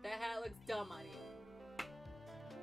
That hat looks dumb on you.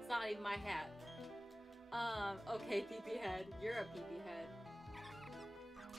Not even my hat. Um, okay, peepee head. You're a peepee head.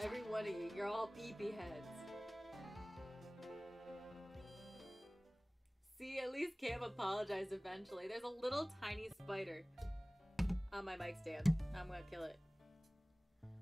Every one of you, you're all peepee heads. See, at least Cam apologized eventually. There's a little tiny spider on my mic stand. I'm gonna kill it.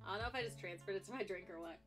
I don't know if I just transferred it to my drink or what.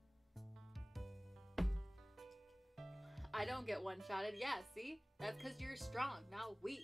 I don't get one-shotted. Yeah, see? That's because you're strong, not weak.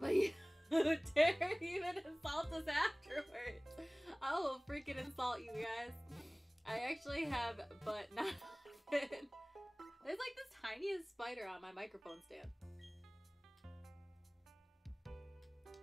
But you dare even insult us afterwards. I will freaking insult you guys. I actually have, but not often. There's like this tiniest spider on my microphone stand.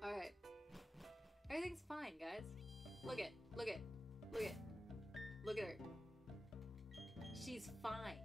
Alright. Everything's fine, guys. Look at, look at, look at, look at her. She's fine.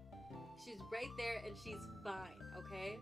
She's right there and she's fine, okay?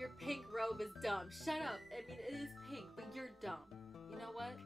Your pink robe is dumb. Shut up. I mean, it is pink, but you're dumb. You know what?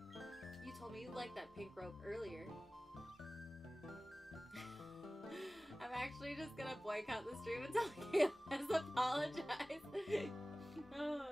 You told me you liked that pink robe earlier. I'm actually just gonna boycott the stream until Kayla apologized.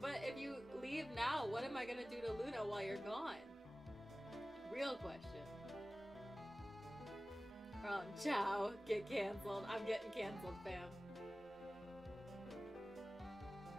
But if you leave now, what am I gonna do to Luna while you're gone? Real question. Um, ciao. Get canceled. I'm getting canceled, fam.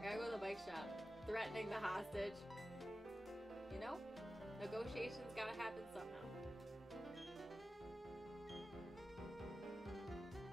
I gotta go to the bike shop. Threatening the hostage. You know? Negotiations gotta happen somehow.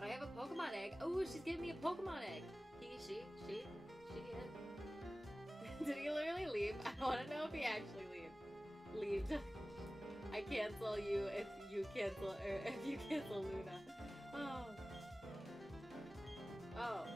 I have a Pokemon egg. Oh, she's giving me a Pokemon egg. He, she, she, she, it. Did he literally leave? I want to know if he actually leave. Leaved. I cancel you if you cancel, or if you cancel Luna. Oh. Oh.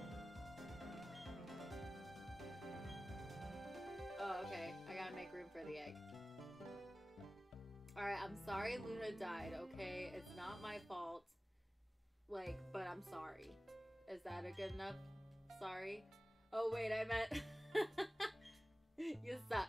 Oh, okay. I gotta make room for the egg. Alright, I'm sorry Luna died, okay? It's not my fault. Like, but I'm sorry. Is that a good enough sorry? Oh, wait, I meant... you suck.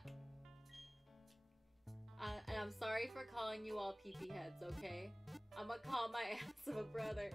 Uh, and I'm sorry for calling you all peepee heads, okay? I'm gonna call my ass of a brother.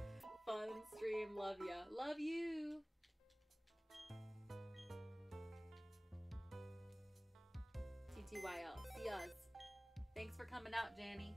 Fun stream, love ya. Love you! TTYL. See us. Thanks for coming out, Janny.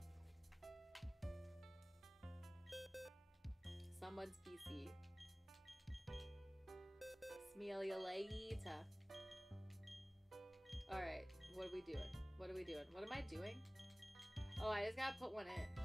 Someone's PC. Smelia. Alright, what are we doing? What are we doing? What am I doing? Oh, I just gotta put one in.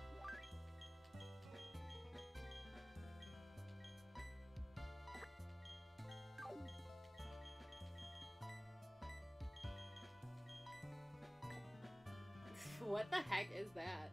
what the heck is that?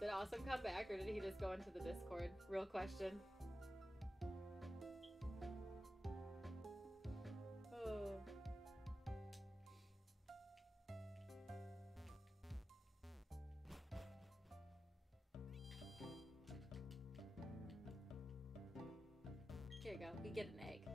Did Awesome come back or did he just go into the Discord? Real question. Oh. Here you go. We get an egg.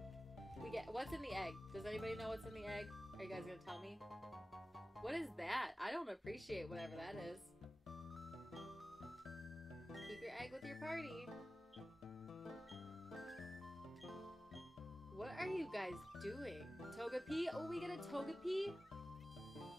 Get what's in the egg? Does anybody know what's in the egg? Are you guys gonna tell me? What is that? I don't appreciate whatever that is. Keep your egg with your party. What are you guys doing? Togepi? Oh, we get a Togepi?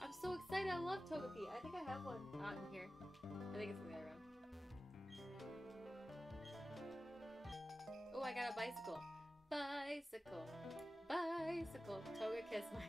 I'm so excited. I love Togepi. I think I have one out in here. I think it's in the other room. Oh, I got a bicycle. Bicycle. Bicycle. Togekiss my.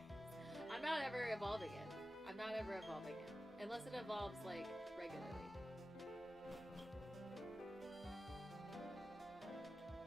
I'm not ever evolving it. I'm not ever evolving it. Unless it evolves, like, regularly.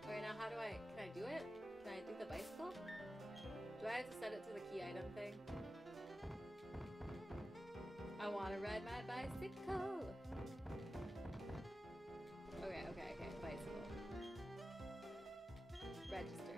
Okay, now how do I. Can I do it? Can I do the bicycle? Do I have to set it to the key item thing? I want to ride my bicycle. Okay, okay, okay. Bicycle. Register.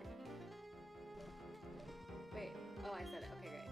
Wait. Oh, I said it. Okay, great.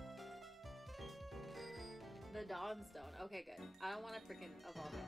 The Dawnstone. Okay, good. I don't want to freaking evolve it.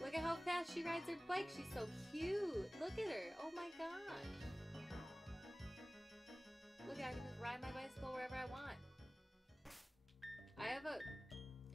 Look at how fast she rides her bike. She's so cute. Look at her. Oh my gosh. Look, I can just ride my bicycle wherever I want. I have a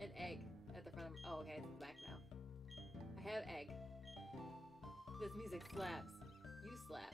an egg at the front of. Oh, okay, it's back now. I have egg. This music slaps. You slap.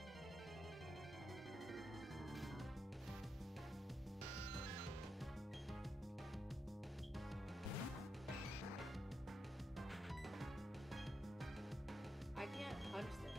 Can't punch this.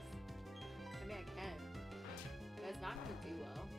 I mean, I can. But it's not gonna do well.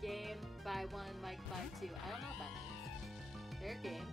Game by one, mic by two. I don't know what that means. Fair game.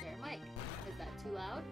Fair mic. Is that too loud?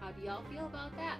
How do y'all feel about that?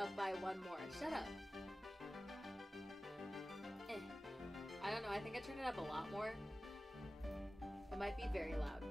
Up by one more. Shut up. Eh. I don't know. I think I turned it up a lot more. It might be very loud.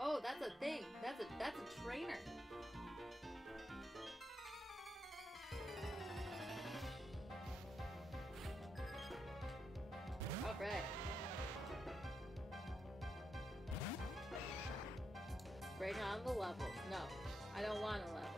Oh, that's a thing. That's a that's a trainer. All right. Bring on the levels. No, I don't want a level.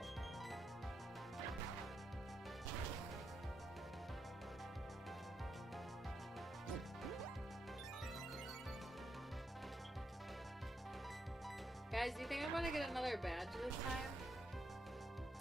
Guys, do you think I'm gonna get another badge this time?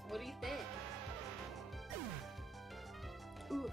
What do you think? Oof.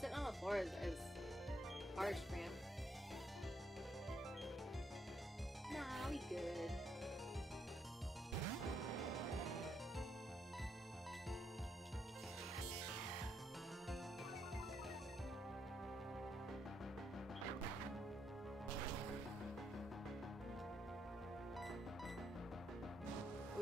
Sitting on the floor is, is harsh, man. Nah, we good.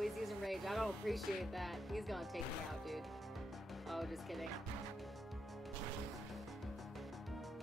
He's using rage. I don't appreciate that. He's gonna take me out, dude. Oh, just kidding.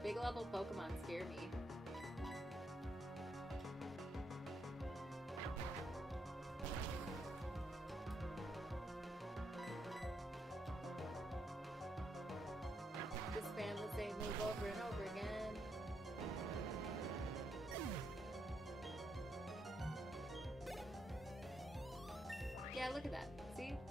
Big level Pokemon scare me.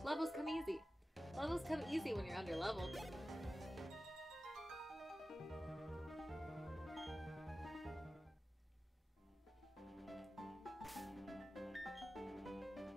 Levels come easy. Levels come easy when you're under leveled.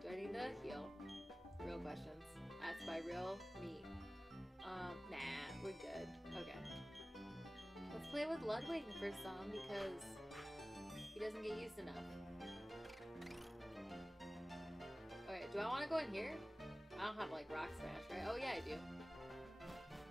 Do I need to heal? Real questions. Asked by real me. Um, nah, we're good. Okay. Let's play with Ludwig for some because he doesn't get used enough. Alright, do I want to go in here?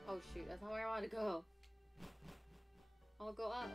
Oh shoot, that's not where I want to go. I'll go up.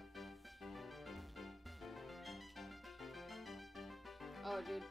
Oh dude,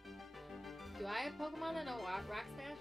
do I have Pokemon that know rock, smash?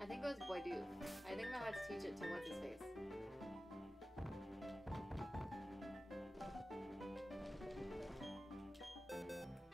I think it was Boydoof. I think gonna have to teach it to what's his face.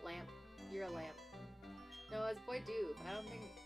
Lamp. You're a lamp. No, it's Boydoof. I don't think.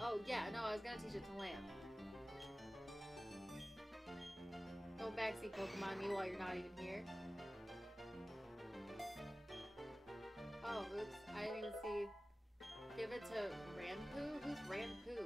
Oh yeah, no, I was gonna teach it to Lamp. Don't backseat Pokemon me while you're not even here. Oh, oops, I didn't even see. Give it to Ranpoo? Who's Ranpoo?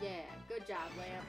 Yeah, good job, Lamp.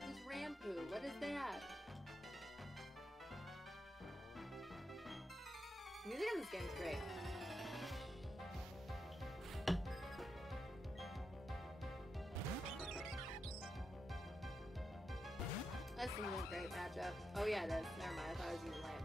Who's Ranpoo? What is that? This game is great. That seems a great matchup. Oh yeah, it is. Never mind. I thought I was using lamp.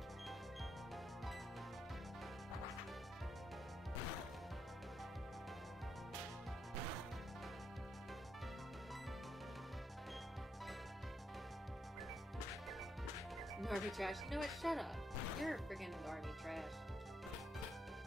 Normie trash. You know what? Shut up. You're freaking normie trash.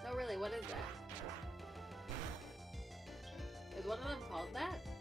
No, really. What is that? Is one of them called that?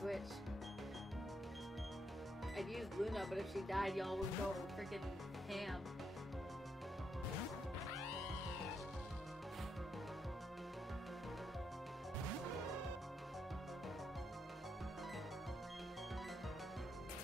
Switch. I'd use Luna, but if she died, y'all would go freaking ham.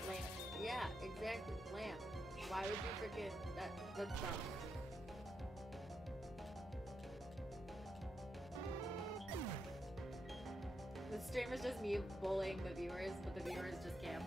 Lamp. Yeah, exactly. Lamp. Why would you freaking that? That's dumb. Stream is just me bullying the viewers, but the viewers just can't.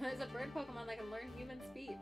There's a bird Pokemon that can learn human speech.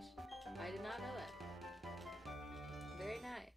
I did not know that. Very nice.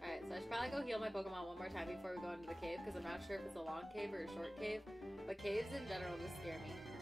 Alright, so I should probably go heal my Pokemon one more time before we go into the cave, because I'm not sure if it's a long cave or a short cave. But caves in general just scare me.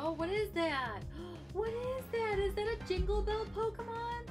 Oh, what is that? What is that? Is that a Jingle Bell Pokemon?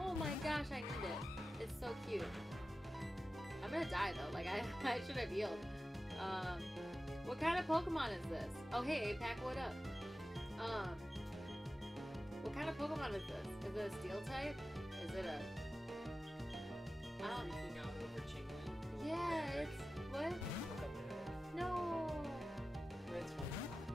Oh my gosh, I need it. It's so cute. I'm gonna die though. Like I, I should have healed. Um, what kind of Pokemon is this? Oh hey, APAC, what up? Um, what kind of Pokemon is this? Is it a Steel type? Is it a... don't. Freaking out over Chingling. Yeah, it's what? No.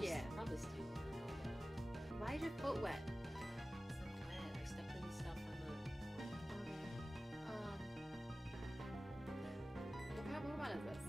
Back. I don't know, Heck yeah. Probably Steve. Why is your foot wet? Wet. I stepped in stuff on the. Um, what kind of Pokemon is this?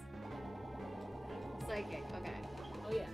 Psychic. Okay. Oh yeah.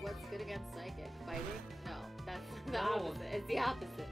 What's good against Psychic? Fighting? No, that's the No. opposite. It's the opposite.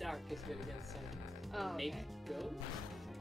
Dark is good against psychic. Oh, Maybe okay. Ghost?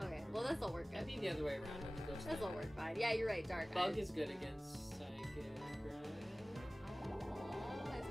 Okay. Well, this will work I think the other way around. I think Ghost This will work fine. Yeah, you're right. Dark. Bug I- is good against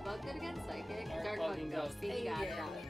Is Bug good against Psychic? Dark Dark, Bug Bug and and Ghost. Ghost. See, Hey, got it. yeah. Got it.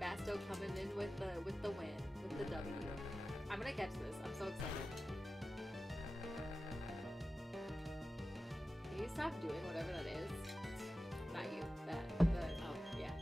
Basto coming in with the with the win, with the W. I'm gonna catch this. I'm so excited. Can you stop doing whatever that is? Not you. That. The. Oh. Yeah.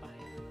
Fine.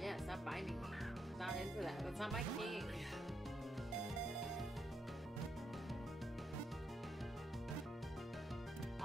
Yeah. Stop binding me. I'm not into that. That's not my king.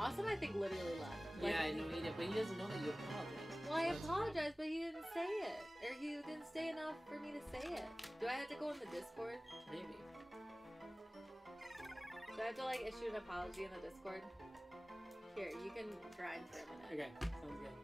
Awesome, I think literally left. Like, Yeah, I know he did, but he doesn't know that you apologize. Well, I That's fine. apologize, but he didn't say it. Or he didn't say enough for me to say it. Do I have to go in the Discord? Maybe. Do I have to like issue an apology in the Discord? Here, you can grind for a minute. Okay, sounds good.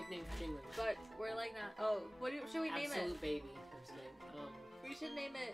Nickname for Chingling. But we're like not. Oh, what do, should we name Absolute it? Absolute baby. First name. Um, We should name it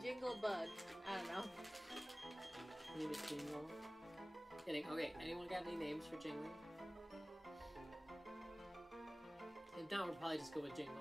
Jingle Bug. I don't know. name is Jingle. Kidding. Okay, anyone got any names for Jingle? If not, we'll probably just go with Jingle.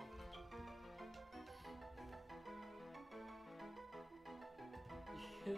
That?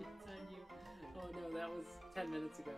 It's on you. Oh no, that was 10 minutes ago.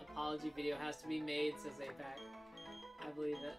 Apology video has to be made, says APAC. I believe it.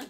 I'm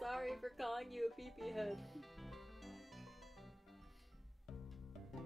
sorry for calling you a peepee head. Oh,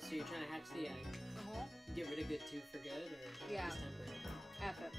so you're trying to hatch the egg. Uh-huh. Get rid of good two for good, or Yeah. F it.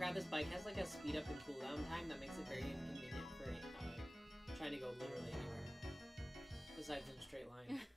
Forgot this bike has like a speed up and cool down time that makes it very inconvenient for uh, trying to go literally anywhere. Besides in a straight line.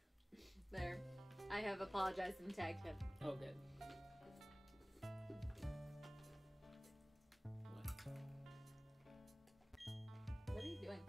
There. I have apologized and tagged him. oh, good. What? What are you doing?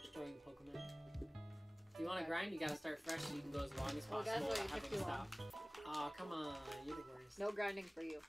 Destroying Pokemon. If you want to grind, you gotta start fresh so you can go as long as Well, possible why without took having to too long. stop. Oh, come on. You're the worst. No grinding for you.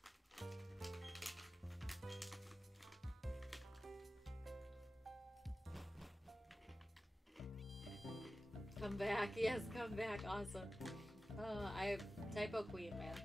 Come back, yes, come back, awesome. Uh, I have typo queen, man.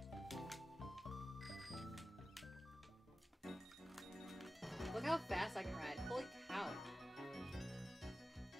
Look how fast I can ride. Holy cow.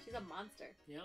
She's a monster. Yeah.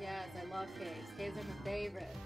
Yes, I love caves. Caves are my favorite.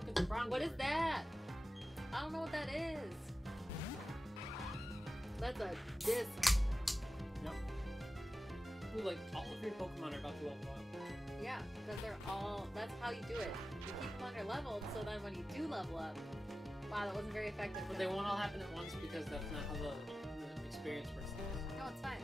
Look at the bronze What is that? I don't know what that is. That's a disc. Ooh, like all of your Pokemon are about to level up. Yeah, because they're all. That's how you do it. You keep them under leveled, so then when you do level up, wow, that wasn't very effective. But they won't all happen at once because that's not how the, the experience works. No, it's fine.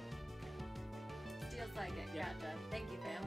Steel psychic. Yeah. Gotcha. Thank you, fam.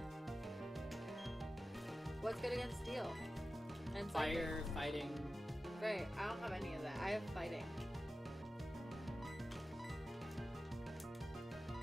What's good against steel? And. Fire, fighting. Great. I don't have any of that. I have fighting.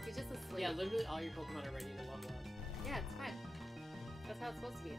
He's just asleep. Yeah, literally all your Pokemon are ready to level up. Yeah, it's fine. That's how it's supposed to be.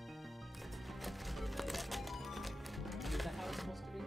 Is that how it's supposed to be?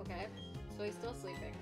Okay. So he's still sleeping.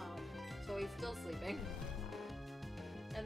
Um, so he's still sleeping.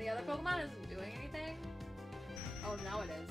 The other Pokemon isn't doing anything? Oh, now it is.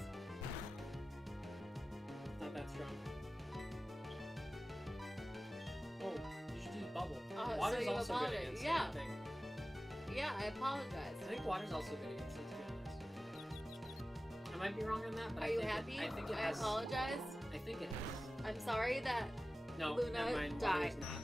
It's not that strong. Oh, you should use bubble. Oh, so water's you also good against Yeah. Yeah, I apologize. I think water's also good against it, to be honest. I might be wrong on that, but Are I you think happy? It, I think it I has, apologize. I think it is. I'm sorry that. No, Luna never mind. died. Water's not.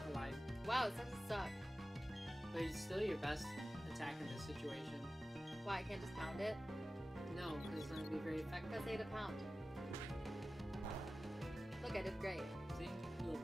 I lied. Wow, it sucks to suck. But it's still your best attack in this situation. Why, I can't just pound it? No, because it's not going to be very effective. Because they had a pound. Look, I did great. See? Look.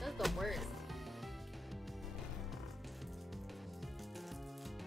That's the worst.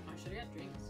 I should have got drinks.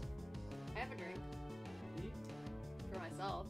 I have a drink Me? for myself.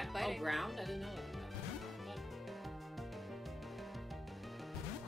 I'm Oh, ground? I didn't know that.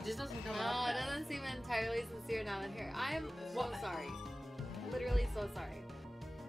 It just doesn't come No, up. Oh, it doesn't seem entirely sincere now and here. I am so sorry. Literally so sorry.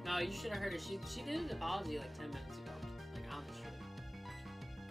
No, you should have heard her. She she did an apology like ten minutes ago, like on the stream.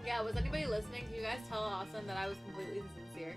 Yeah, was anybody listening? Can you guys tell Austin that I was completely sincere?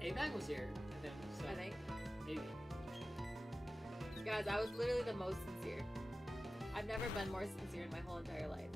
ABAG was here, I think. So I think. maybe. Guys, I was literally the most sincere. I've never been more sincere in my whole entire life.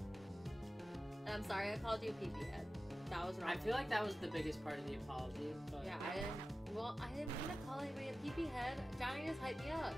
And I'm sorry I called you peepee head. That was wrong. I feel like that was the biggest part of the apology. But Yeah, I didn't. Well, I didn't mean to call anybody a peepee head. Johnny just hyped me up.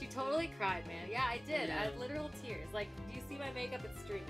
She totally cried, man. Yeah, I did. I had literal tears. Like, do you see my makeup? It's streaming.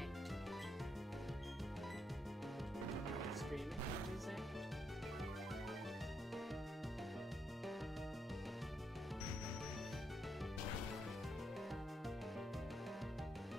Screaming, what did you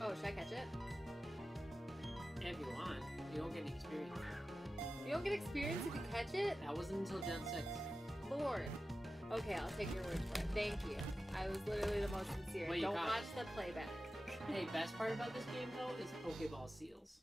Oh, should I catch it? If you want, you don't get any experience. You don't get experience if you catch it? That wasn't until Gen 6. Lord. Okay, I'll take your word for it. Thank you. I was literally the most sincere. Well, don't watch the playback. Hey, best part about this game though is Pokeball seals.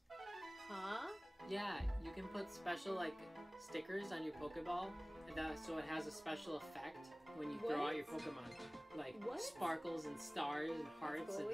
Huh? Yeah, you can put special like stickers on your Pokeball, that so it has a special effect when you throw out your Pokemon, like What? sparkles and stars and hearts and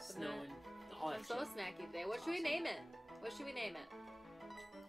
snow it? and all I'm so shit. snacky today. What should we name it? What should we name it?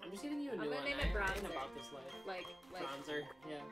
I'm just giving you a I'm new gonna one. name it Bronzer. about this life. Like, like, Bronzer, yeah.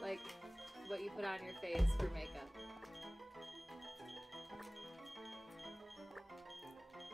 like, what you put on your face for makeup.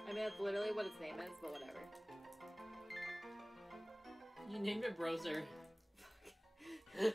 I mean, that's literally what its name is, but whatever. You named it Broser.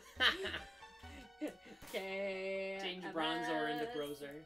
Okay. Change Bronzor into. Broser.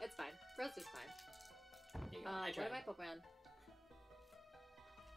It's fine. Browser's fine. There you go. Uh, I what tried. am I Pokemon?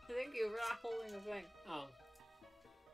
Thank you for not holding the thing. Oh,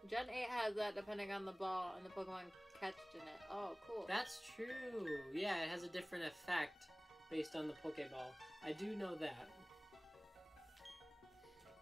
Gen 8 has that depending on the ball and the Pokemon catched in it. Oh, cool. that's true. Yeah, it has a different effect based on the Pokeball. I do know that.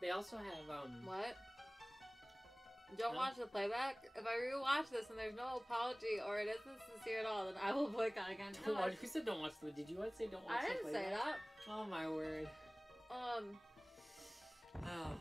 They also have um. What? Don't Huh? watch the playback. If I rewatch this and there's no apology or it isn't sincere at all, then I will boycott again. No, Don't watch. Who said don't watch the? Did you want say don't watch I didn't say that. Oh my word. Um, Oh.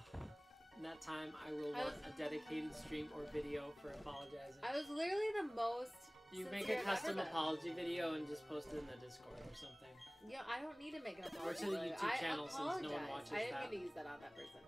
That time I will I want a dedicated stream or video for apologizing. I was literally the most. you make a custom apology video and just post it in the Discord or something. Yeah, I don't need to make an Or apology. to the. YouTube I channel since no one apologize. watches I didn't that. mean to use that on that person.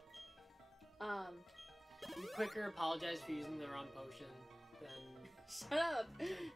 Um, You quicker apologize for using the wrong potion than shut up.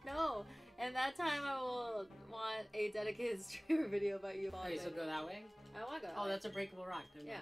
No. And that time I will want a dedicated streamer video about you Okay, so go that way? I want to go. Oh, that's a breakable rock. Never Yeah.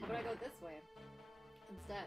How about I go this way instead?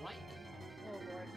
Alright. Oh lord.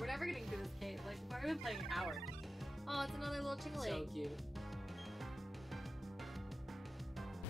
We're never getting through this cave. Like, we've already been playing an hour. Oh, it's another little So chingling. cute.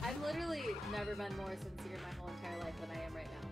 I've literally never been more sincere in my whole entire life than I am right now.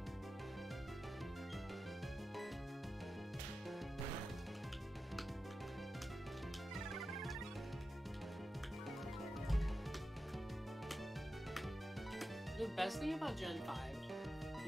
The best thing about Gen 5,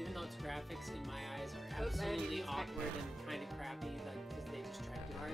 even though its graphics in my eyes are Oops, I didn't absolutely awkward and kind of crappy, like because they just tried too hard,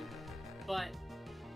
but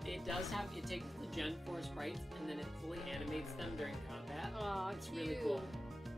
it does have it takes the Gen 4 sprites and then it fully animates them during combat. Oh, It's cute. really cool.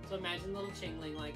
So imagine little Chingling like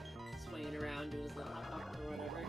swaying around doing his little hop hop.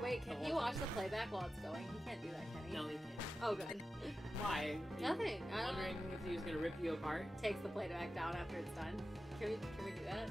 Wait, can he watch the playback while it's going? He can't do that, can he? No, he can't. Oh, good. Why? Nothing. I don't Wondering if he was gonna rip you apart? Takes the playback down after it's done. Can we, can we do that?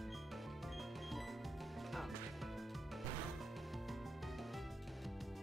Oh.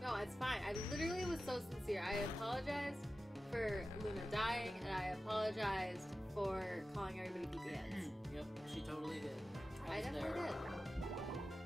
No, it's fine. I literally was so sincere. I apologized for Luna dying, and I apologized for calling everybody mm-hmm. BBS. yep, she totally did. I was definitely there. did.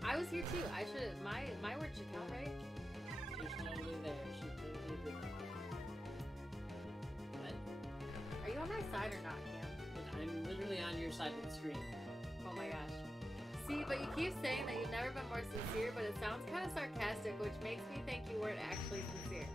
I was here too. I should. My my word should count, right? She's totally there. She totally did. But Are you on my side or not, Cam? I'm literally on your side of the screen. Oh my gosh. See, but you keep saying that you've never been more sincere, but it sounds kind of sarcastic, which makes me think you weren't actually sincere.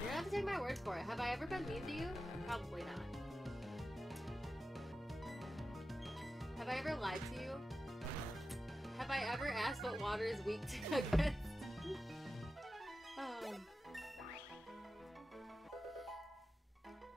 You're gonna have to take my word for it. Have I ever been mean to you? Probably not. Have I ever lied to you? Have I ever asked what water is weak to against? um.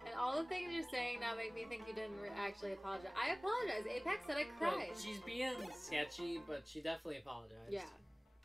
And all the things you're saying now make me think you didn't actually apologize. I apologize. Apex said I Well, cried. she's being sketchy, but she definitely apologized. Yeah.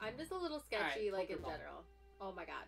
I'm just a little sketchy, Alright, like in Pokeball. general. Oh my god.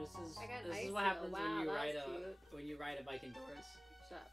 This is this is what happens Wow, when you ride a cute. when you ride a bike indoors. Shut up.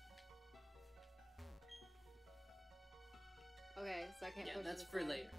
Okay, so I can't Yeah, push that's for later.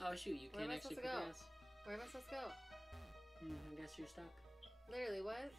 Oh shoot, you Where am can't I actually supposed to go? progress. Where am I supposed to go? Hmm, I guess you're stuck. Literally, what?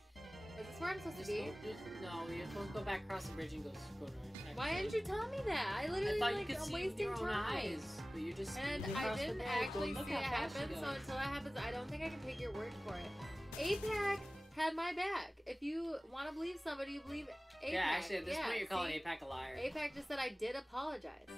Is this where I'm supposed Just to be? go, just, no, you're supposed to go back across the bridge and go, go north. Why didn't you tell me that? I I literally thought like you could with wasting your own time. eyes, but you're just And I didn't actually going, "Look see it happen, so until that happens, I don't think I can take your word for it. APAC had my back. If you want to believe somebody, you believe APAC. Yeah, actually, at this Yeah, point, you're calling see? APAC a liar. APAC just said I did apologize.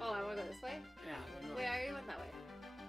Oh, I want to go this way? yeah, go north. Wait, I already went that way.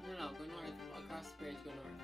No, no, go north. Across the bridge, go north.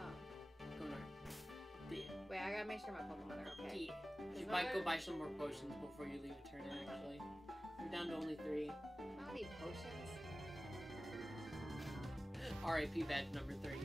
Oh. Go north. Yeah. Wait, I gotta make sure my Pokemon are okay. Yeah. You might go buy some more potions before you leave Eterna, actually. You're down to only three. I don't need potions. RIP badge number three.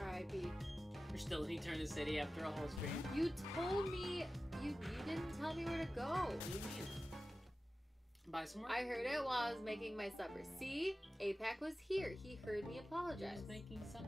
R.I.P. We're still in Eterna City after a whole stream. You told me you you didn't tell me where to go. What do you mean? Buy some more? I heard it while I was making my supper. See, APAC was here. He heard me apologize. He was making supper.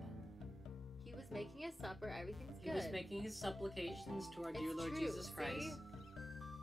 He was making a supper. Everything's He good. He was making his supplications to our dear Lord true, Jesus see? Christ.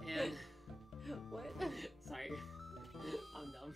And what? sorry, I'm dumb.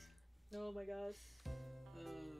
oh my gosh. Uh,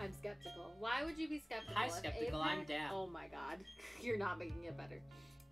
I'm skeptical. Why would you be skeptical? If skeptical, I'm APAC Dan. Oh my god. You're not making it better.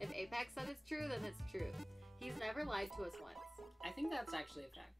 If APAC said it's true, then it's true. He's never lied to us once. I think that's actually a fact.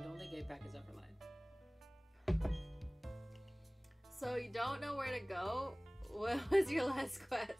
I don't think APAC has ever lied. So you don't know where to go? What was your last quest?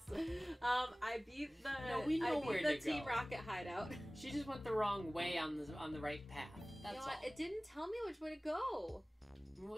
Um, I beat the No, we know I beat where the to Team go. Rocket hideout. She just went the wrong way on the on the right path. That's you know all. It didn't tell me which way to go.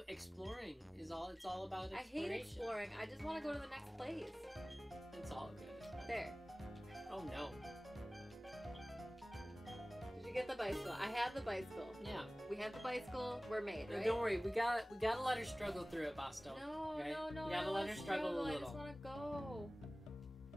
Exploring is all. It's all about I hate exploring. I just want to go to the next place. It's all good. There. Oh no. Did you get the bicycle? I have the bicycle. Yeah. We have the bicycle. We're made, right? Don't worry. We got we gotta let her struggle through it, boston No, right? no, no. You gotta let her struggle a I little. i just want to go.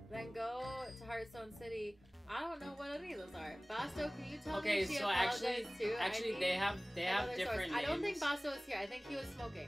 Then go to Hearthome City. I don't know what any of those are. Basto, can you tell Okay, me she so actually, too? I actually they have they have different I don't think. Basto was here. I think he was smoking.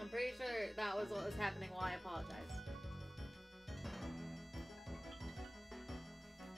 I'm pretty sure that was what was happening while I apologized.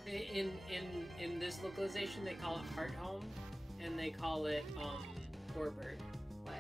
In in in this localization, they call it Heart Home, and they call it um Warbird. What?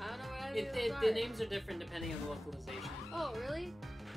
I don't know what any It, it, the names are different depending on the localization. Oh, really?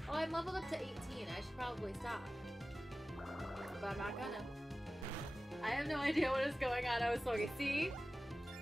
Oh, I'm leveled up to 18. I should probably stop. But I'm not gonna. I have no idea what is going on. I was smoking. See?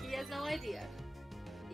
He has no idea.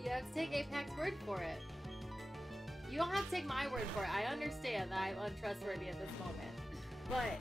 You have to take Apex's word for it. You don't have to take my word for it. I understand that I'm untrustworthy at this moment. But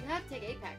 you have to take Apac.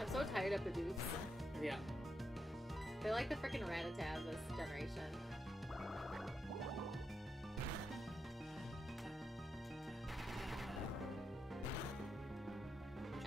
I'm so tired of Bidoofs. Yeah. They're like the freaking Rattata of this generation.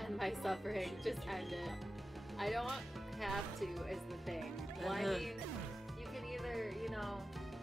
And my suffering just ended. I don't have to, is the thing. Well, I Uh-huh. mean, you can either, you know,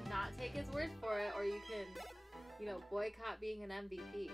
not take his word for it, or you can, you know, boycott being an MVP.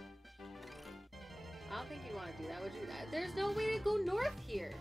I don't think you want to do that, would you? Uh, There's no way to go north here.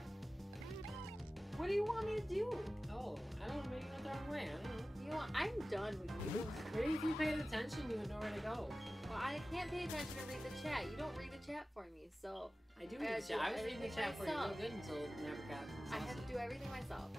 What do you want me to do? Oh, I don't know. Maybe went the wrong way. I don't know. You know, what? I'm done with you. Maybe if you paid attention, you would know where to go. Well, I can't pay attention to read the chat. You don't read the chat for me, so I do I read gotta the chat. do I was reading the chat for you real good until it never got I have to do everything myself.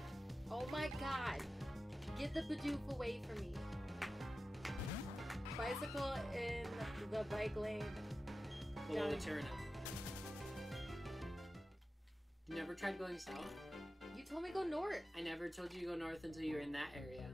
Oh my god. Get the Bidoof away from me. Bicycle in the bike lane. Below Down. Eterna. You never tried going south? You told me go north. I never told you to go north until you were in that area.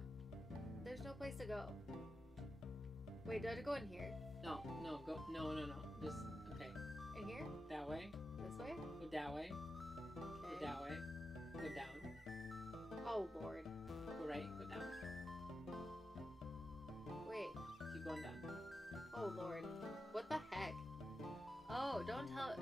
There's no place to go. Wait, do I have to go in here? No, no, go, no, no, no. Just. In here? That way. This way? Go that way. Go that way. Go down. Oh lord. Go right. Go down. Wait. Keep going down. Oh lord. What the heck? Oh, don't tell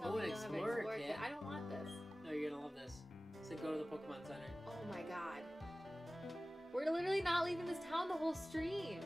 tell Oh, me you don't have an explorer explorer kit. kit. I don't want this. No, you're gonna love this. So go to the Pokemon Center. Oh my god. We're literally not leaving this town the whole stream.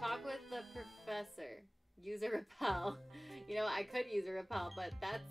Talk with the professor. Use a repel. You know, I could use a repel, but that's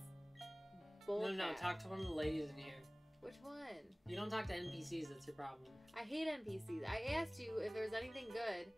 bull. No, no, no. Talk to one of the ladies in here. Which one? You don't talk to NPCs. That's your problem. I hate NPCs. I asked you if there was anything good,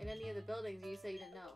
in any of the buildings, you said you didn't know.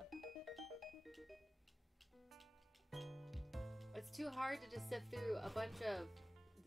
It's too hard to just sift through a bunch of.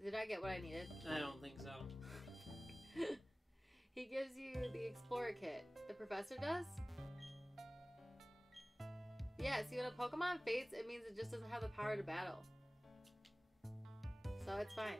Did I get what I needed? I don't think so. he gives you the Explorer Kit. The professor does? Yeah, see, when a Pokemon faints, it means it just doesn't have the power to battle. So it's fine.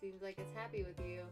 Seems like it's happy with you.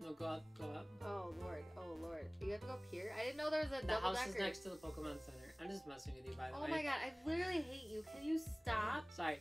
No, go up, go up. Oh lord, oh lord. You have to go up here? I didn't know there was a The double house is next to the Pokemon Center. I'm just messing with you, by the Oh way. Oh my god, I literally hate you. Can you stop? Sorry.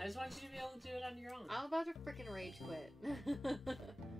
I just want you to be able to do it on your own. I'm about to freaking rage quit.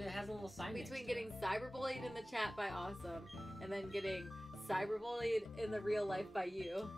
It has a little sign Between getting cyberbullied in the chat by Awesome and then getting cyberbullied in the real life by you.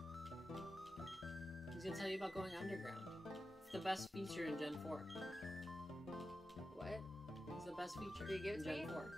He's gonna tell you about going underground. It's the best feature in Gen 4. What? It's the best feature Did you give it in Gen me? 4.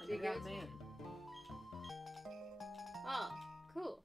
Did you give Underground it to me? Man. Oh, cool.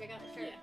Will you take out the shirt? Yeah.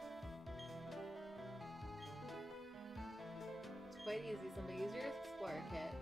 It's quite easy. Somebody use your Explorer kit.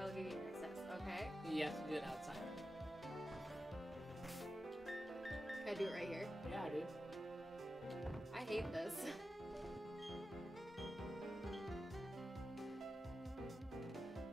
I'll give you access, okay? You have to do it outside. Can I do it right here? Yeah, dude. I hate this.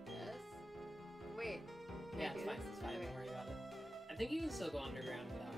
yes. Wait. Yeah, it's fine. It's fine. Don't worry about it. I think you can still go underground without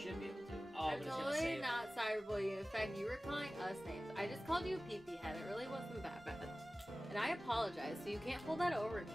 should be able to. Oh, I'm but it's gonna totally not cyberbullying. In fact, you were calling us names. I just called you pee pee head. It really wasn't that bad. And I apologize. So you can't hold that over me.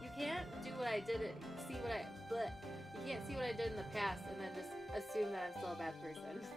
You can't do what I did. See what I. But you can't see what I did in the past and then just assume that I'm still a bad person.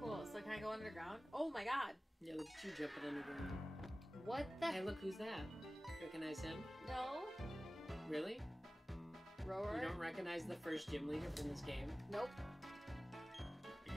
Cool. So can I go underground? Oh my god. Yeah, look at you jumping underground. What the? Hey, look who's that? Recognize him? No. Really? Roark. You don't recognize the first gym leader from this game? Nope.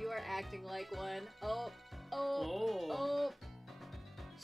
You are acting like one. Oh, oh, oh. oh.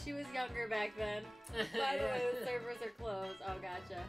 She was younger back then. By the way, the servers are closed. Oh, gotcha.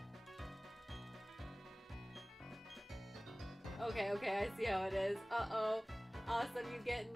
Okay, okay, I see how it is. Uh oh. Awesome, you getting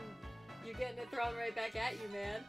you getting it thrown right back at you, man.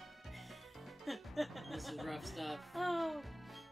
this is rough stuff. Oh.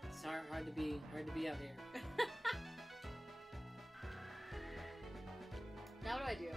It's hard, hard to be hard to be out here. now what do I do?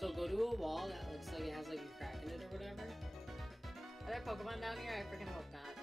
So go to a wall that looks like it has like a crack in it or whatever. Are there Pokemon down here? I freaking hope not.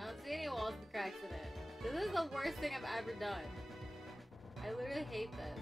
I don't see any walls with cracks in it. This is the worst thing I've ever done. I literally hate this.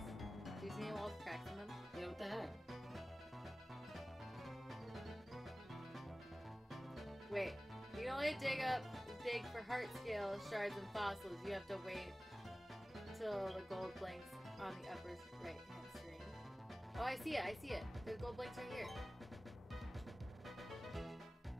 Do you see any walls with cracks in them? Yeah, what the heck? Wait. You can only dig up dig for heart scale shards and fossils. You have to wait till the gold blinks on the upper right hand screen. Oh, I see it. I see it. There's gold blinks right here.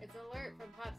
It's an alert from Pops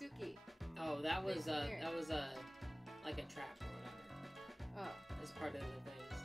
Suki. Oh, that was uh Here. that was a like a trap or whatever. Oh, That's part of the things.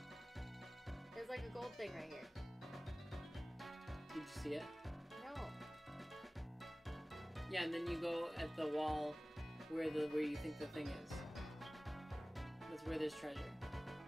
there's like a gold thing right here. Did you see it? No. Yeah, and then you go at the wall where the where you think the thing is. That's where there's treasure.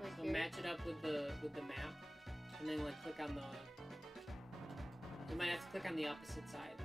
Like So here. match it up with the with the map, and then like click on the. You might have to click on the opposite side.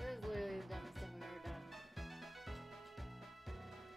This is literally the dumbest thing I've ever done.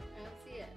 I don't see it.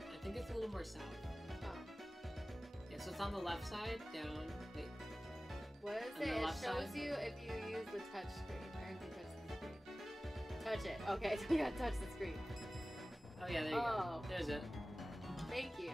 I think it's a little more south. Oh. Yeah, so it's on the left side, down. Wait, What is On it? It shows side? you if you use the touch screen. Touch it. Okay, so we gotta touch the screen. oh yeah, there you Oh. go. There's it. Thank you.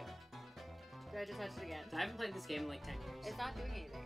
Do I just touch it again? I haven't played this game in like ten years, It's not doing anything.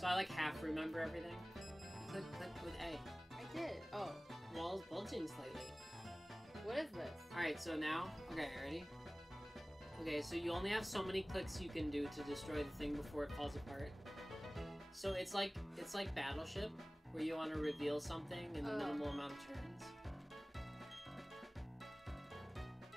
so I like half remember everything. Click, click with A. I did. Oh. Walls bulging slightly. What is this? Alright, so now, okay, ready? Okay, so you only have so many clicks you can do to destroy the thing before it falls apart. So it's like it's like Battleship, where you want to reveal something in the Oh. minimal amount of turns.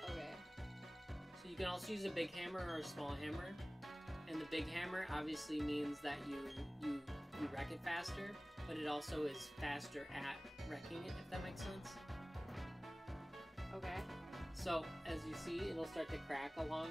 Okay. So you can also use a big hammer or a small hammer, and the big hammer obviously means that you you you wreck it faster, but it also is faster at wrecking it. If that makes sense. Okay. So as you see, it'll start to crack along.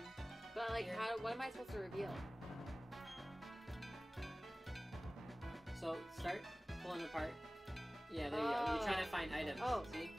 But like, Yeah. how? What am I supposed to reveal? So start pulling apart. Yeah, there you go. You're trying to find oh. items. Oh. See?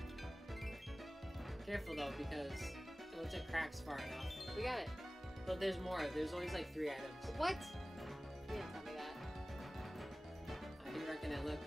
Careful though, because once it cracks far enough. We got it. But there's more. There's always like three items. What? You didn't tell me that. I do reckon it look.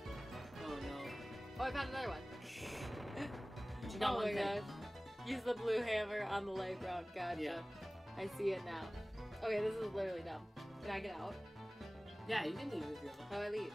Oh no. Oh, I found another one. But you got oh one my thing. gosh. Use the blue hammer on the light route. Gotcha. Yeah. I see it now. Okay, this is literally dumb. Can I get out? Yeah, you can leave if you want. How do I leave?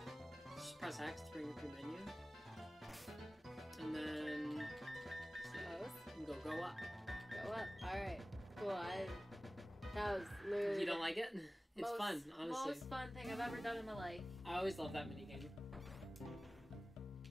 Just press X to bring up your menu. And then Close. can go go up. Go up. Alright. Cool. I. That was literally. You don't like it? It's most, fun, honestly. Most fun thing I've ever done in my life. I always love that mini game.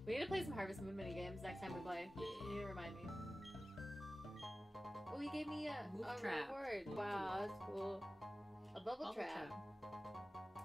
We need to play some Harvest Moon mini games next time we play. You need to remind me. Oh, he gave me a, Move a trap. reward. Wow, that's cool. A bubble, Bubble trap.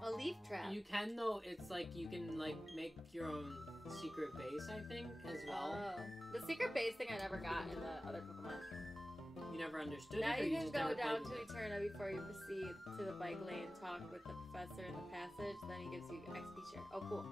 A leaf trap. You can though. It's like you can like make your own secret base. I think as well. Oh. The secret base thing I never got in the other Pokemon. you never understood now it, you can just go down to it? Eterna before you proceed to the bike lane, talk with the professor in the passage, then he gives you XP share. Oh, cool.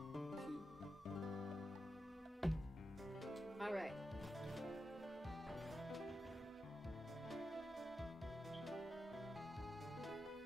Alright.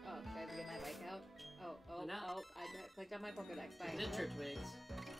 Oh, should I get my bike out? Oh, oh, No. oh, I clicked on my Pokedex by The accident. Turtwigs.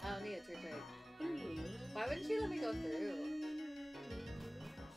I don't need a Turtwig. Why wouldn't you let me go through?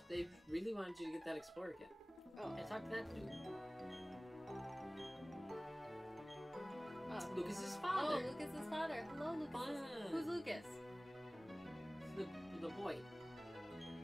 They really wanted you to get that Explorer kit. Oh, I talked to that dude. oh. Lucas's Oh, father. Lucas's father. Hello, Lucas. Fun. Who's Lucas? The, the boy.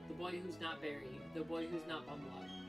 The boy who's not Barry. The boy who's not Bumblebee.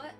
What?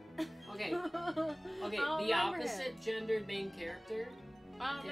Okay. Okay, the opposite gendered main character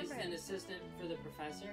is an assistant for the professor.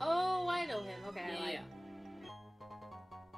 Oh, I know him. Okay, I like. yeah.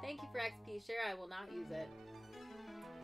Thank you for XP. Sure, I will not use it.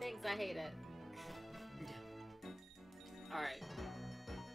Thanks, I hate it. Yeah. Alright.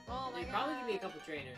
Oh my You god. probably give me a couple trainers.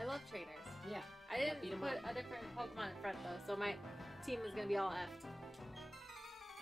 I love trainers. Yeah. I didn't beat 'em put up. a different Pokemon in front though, so my team is gonna be all effed.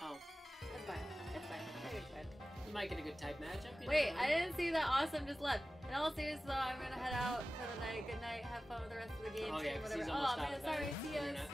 Oh. That's fine. That's fine. I think it's fine. You might get a good type matchup. Wait, I didn't see that awesome just left. In all seriousness though, I'm gonna head out for the night. Good night. Have fun with the rest of the oh, game. Oh, yeah, whatever. Oh man, sorry. See internet.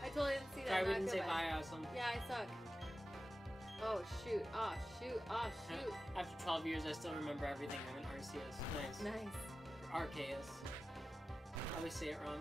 I totally didn't see that. Sorry, we I didn't say bye, awesome. Yeah, I suck. Oh shoot. Oh shoot. Oh shoot. After 12 years, I still remember everything. I'm an Arceus. Nice. Nice. Arceus. I always say it wrong.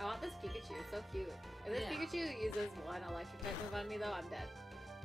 I want this Pikachu. It's so cute. If this Yeah. Pikachu uses one electric type move on me though, I'm dead.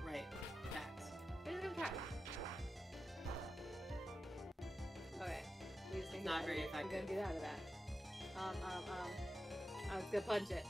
Right. Facts. Where's the cat? Okay. We just need Not very I'm effective. gonna get out of that. Um, um, um. I was gonna punch it.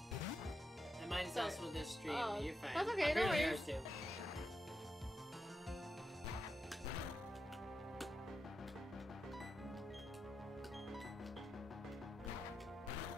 And mine's Sorry. also this stream. Oh, You're fine. that's okay, no Apparently worries. yours too.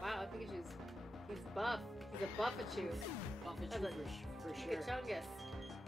Wow, Pikachu's he's buff. He's a buffachu. That's for, for sure. Pikachungus.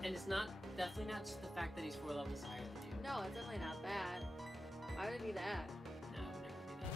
And it's not definitely not just the fact that he's four levels higher than you. No, it's definitely not bad. Why would it be that? No, it would never be that.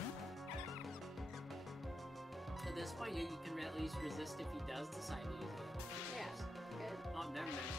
At this point, you, you can at least resist if he does decide to use it. Yeah. Good. Oh, never mind.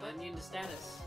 Not immune to status.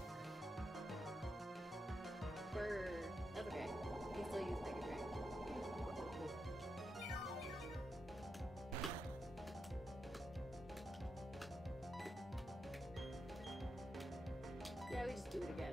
Brr. That's okay. He still use Mega Drain. Yeah, we just do it again.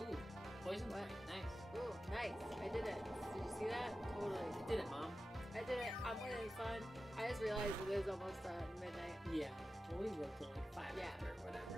Ooh, poison What? point. Nice. Ooh, nice. I did it. Did you see that? Totally. I did it, mom. I did it. I'm winning fun. I just realized it is almost uh, midnight. Yeah. Well, we worked till like five Yeah. after or whatever.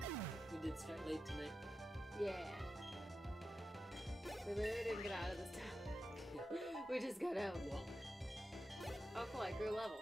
We did start late tonight. Yeah. We literally didn't get out of this town. we just got out. Well, Oh cool, I grew level.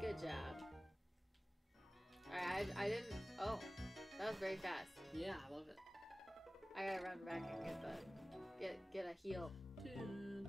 Good job. Alright, I, I didn't... Oh, that was very fast. Yeah, I love it. I gotta run back and get the... Get, get a heal.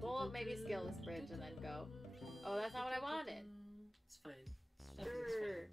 Well, maybe scale this bridge and then go. Oh, that's not what I wanted. It's fine. Sure.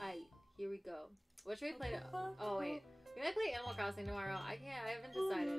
Alright, here we go. What should we play to- Oh wait, we might play Animal Crossing tomorrow. I can't. I haven't decided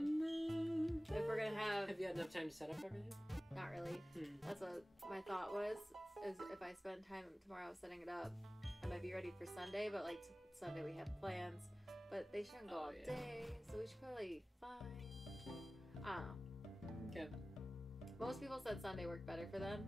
if we're gonna have. Have you had enough time to set up everything? Not really. Hmm. That's what my thought was. Is if I spend time tomorrow setting it up, I might be ready for Sunday. But like t- Sunday we have plans, but they shouldn't Oh, go all yeah. day, so we should probably be fine. I don't. Okay. Most people said Sunday worked better for them.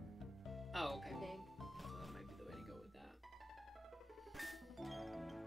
Oh, I okay. think. So that might be the way to go with that.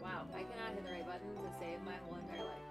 Wow, I cannot hit the right button to save my whole entire life.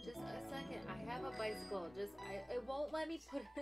Just a second. I have a bicycle. Just I it won't let me put.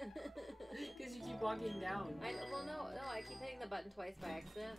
Because you keep walking down. I well no no I keep hitting the button twice by accident.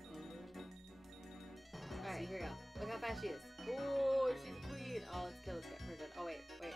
All right, here we go. Look how fast she is. Oh, she's queen. Oh, let's kill this guy person. Oh wait, wait.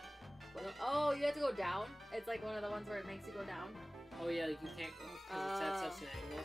Oh, you have to go down. It's like one of the ones where it makes you go down. Oh yeah, like you can't go. 'cause it's at Oh. such an angle.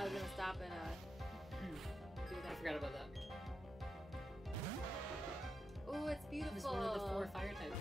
I was gonna stop and uh Mm. do I forgot about that. Oh, it's beautiful. It's one of the four fire types.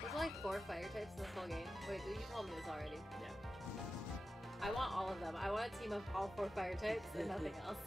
There's like four fire types in this whole game. Wait, you told me this already. Yeah. I want all of them. I want a team of all four fire types and nothing else.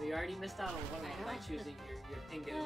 We already missed out on one of them by choosing your, your Pingu.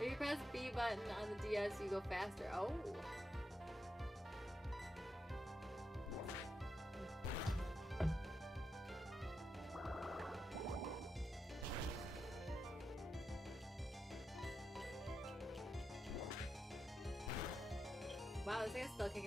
if you press B button on the DS, you go faster. Oh.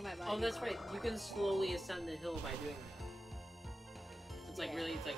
This thing is still kicking my butt. Oh, that's right. You can slowly ascend the hill by doing that. It's like Yeah. really, it's like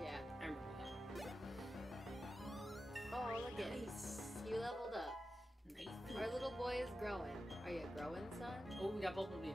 Yeah. I remember that. Oh, look at it. You leveled up. Nice. Our little boy is growing. Are you growing, son? Oh, we got Bumblebee.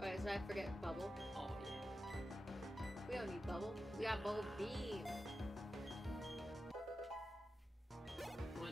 Alright, oh, so I forget Bubble. Oh yeah. We don't need Bubble. We got Bubble Beam.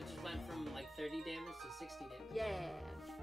Just went from like 30 damage to 60 damage. Yeah.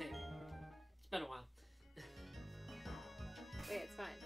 It's been a while. Wait, it's fine.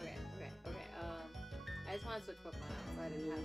Okay, okay, okay. Um, I just want to switch Pokemon out, so I didn't have.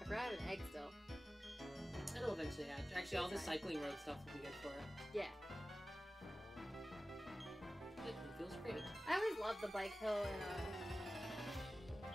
I forgot I have an egg still. It'll eventually hatch. Actually, all the cycling road stuff will be good for it. Yeah. It feels great. I always love the bike hill and uh,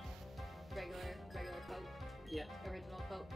regular, regular coat. Yeah. Original coat.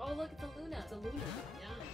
Oh, look, it's a Luna. It's a Luna. Yeah.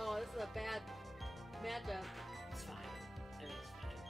Oh, this is a bad matchup. It's fine. I mean, it's fine.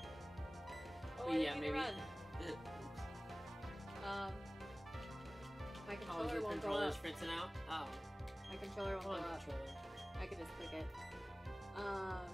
Oh, But I yeah, didn't mean to maybe- run. Um, my Oh, controller your won't go up. fritzing out? Oh. My controller won't on, go up. controller. I can just click it. Um,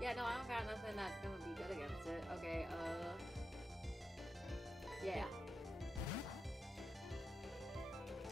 yeah, no, I don't got nothing that's gonna be good against it. Okay, uh, yeah.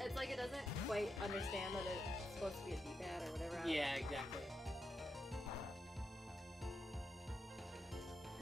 It's like it doesn't quite understand that it's supposed to be a D-pad or whatever. Yeah, exactly.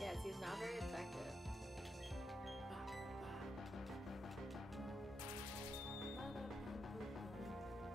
Yeah, see, it's not very effective.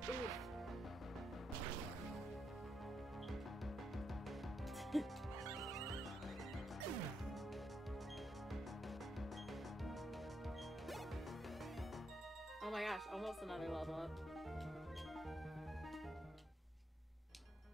Ooh. Almost another level up.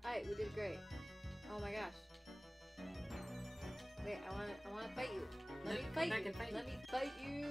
Alright, we did great. Oh my gosh. Wait, I wanna I wanna fight you. Let me Come fight you. and fight Let me. me fight you.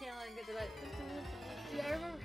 Can't let him get to that. Dude, I remember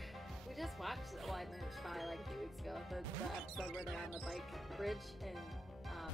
we just watched the Live Minute Spy like a few weeks ago. The, the episode where they're on the bike bridge in um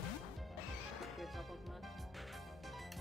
the original Pokemon.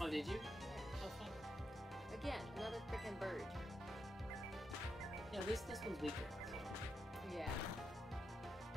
Oh, did you? Yeah. Oh, fun. Again, another freaking bird. Yeah, at least this one's weaker. Yeah.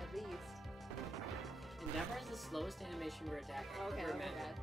At least. Endeavor is the slowest animation for attack. Okay, ever oh my god.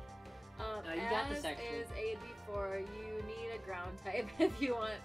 Um, No, you got this, as is aid before, you need a ground type if you want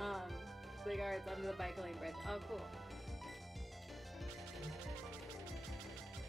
um, big arts under the bike lane bridge. Oh, cool.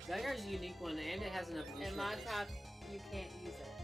Gyar's a unique one, and it has an evolution. And Machop, you can't use it.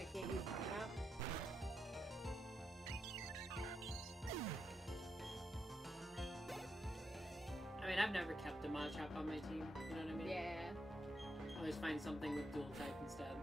I can't use Machop. Mean, I've never kept a Machop on my team. You know what I mean? Yeah. Always find something with dual type instead.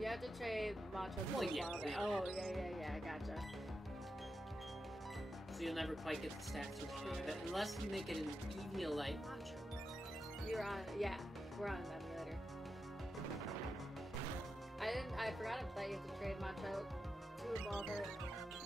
You have to trade Machop Well, to yeah, evolve we it. know Oh, yeah, yeah, yeah, I gotcha. So you'll never quite get the stats you want out of it, unless you make it an Eviolite Machop. You're on, yeah. We're on an emulator. I didn't. I forgot that you have to trade Machop to evolve it,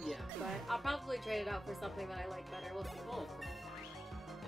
Yeah. but I'll probably trade it out for something that I like better. We'll see. Oh.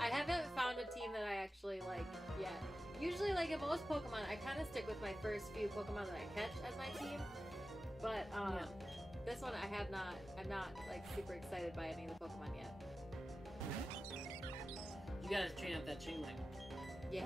I haven't found a team that I actually like yet. Usually, like in most Pokemon, I kind of stick with my first few Pokemon that I catch as my team. But um, Yeah. this one, I have not. I'm not like super excited by any of the Pokemon yet. You gotta train up that Chingling. Yeah.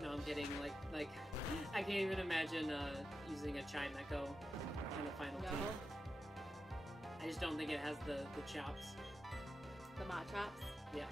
No, I'm kidding. Like, like, I can't even imagine uh, using a Chimecho in a final No. team. I just don't think it has the the chops. The Machops. Yeah.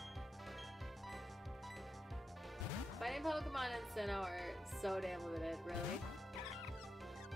Fighting Pokemon in Sinnoh are so damn limited, really.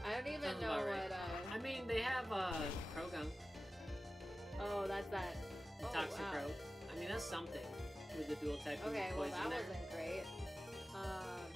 I don't even Sounds know about right. what. Uh, I mean, they have uh, Croagunk, oh, that's that. the Oh, Toxicroak. wow. I mean, that's something with the dual type Okay, well poison that there. wasn't great. Um,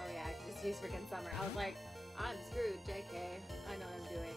oh yeah, just use freaking summer. I was like, I'm screwed, JK. I know what I'm doing.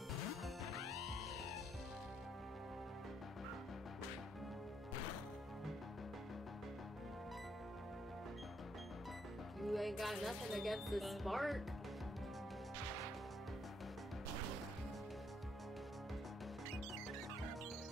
You ain't got nothing against this spark.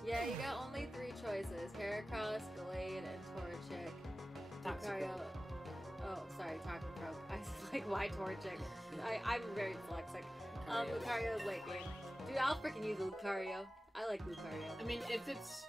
Yeah, you got only three choices: Heracross, Gallade, and Torchic. Lucario. Toxicroak. Oh, sorry, Toxicroak. I was like, why Torchic? I, I'm very dyslexic. Um, Lucario. Lucario's late game. Dude, I'll freaking use Lucario. I like Lucario. I mean, if it's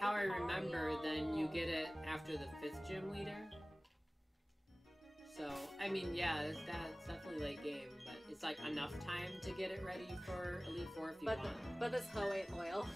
how I remember, then you get it after the fifth gym leader. So, I mean, yeah, it's, that's definitely late game, but it's like enough time to get it ready for Elite Four if you But the, want. but this hoe ain't loyal.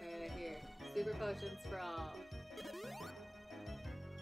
Right here. Super potions for all.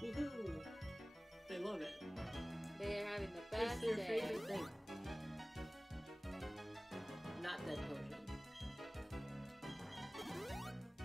Woohoo! They love it. They are having the best It's their day. favorite thing. Not that potion.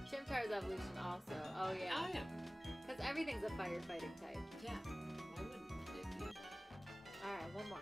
Chimchar's evolution also. Oh yeah. Oh yeah. Because everything's a firefighting type. Yeah. Why wouldn't it be? Alright, one more.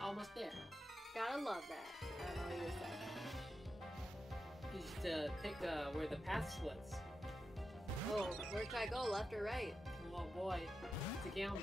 Almost there. Gotta love that. I don't know what you said. You just uh, pick uh, where the path splits. Oh, where should I go? Left or right? Oh boy, it's a gamble.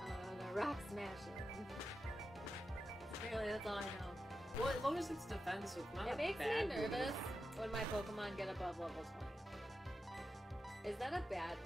Uh, the rock smashing. Apparently that's all I know. Well, it lowers its defense, it's not It makes me bad move. nervous when my Pokemon get above level 20. Is that a bad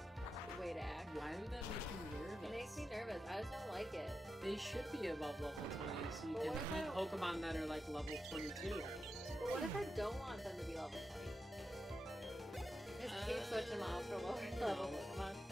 way to act? Why would that make you nervous? It makes me nervous. I just don't like it. They should be above level 20, so you But can what if I beat Pokemon that are like level 22. But what if I don't want them to be level 20? Just keep Uh, switching them out for lower level Pokemon.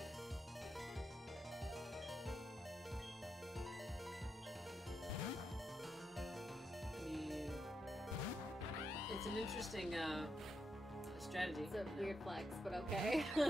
It's an interesting uh, strategy. It's a weird flex, but okay. Alright,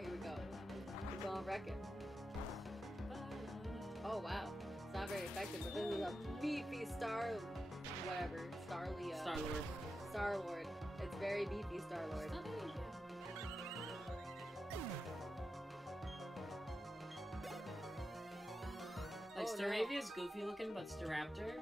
here we go. Keep on wrecking. Oh wow. It's not very effective, but this is a beefy star whatever. Staravia. Star Lord. Star Lord. It's very beefy Star Lord. Like Oh, no. Goofy looking, but Staraptor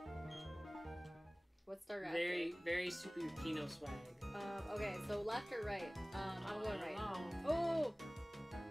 What's Staraptor? very very super Kino swag. Um, okay, so left or right? Um, I'm going right. Oh,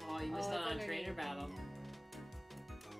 Oh! you missed Oh, out on trainer battle.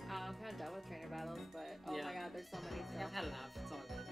Uh, I'm kind of done with trainer battles, but oh Yeah. my god, there's so many still. I've had enough. It's all good.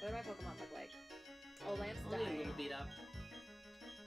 What do my Pokemon look like? Oh, Lance Only a little beat up.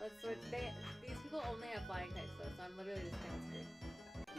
Let's switch. They, these people only have flying types though, so I'm literally just kind of screwed.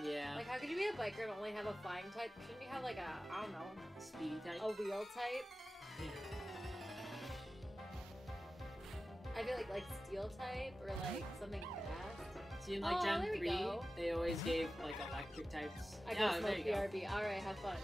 Yeah. Like, how could you be a biker and only have a flying type? Shouldn't you have like a, I don't know, Speedy type. a wheel type? I feel like like steel type or like something fast. See, in like Oh, Gen 3, they always gave like electric types. I yeah, there you go. All right, have fun.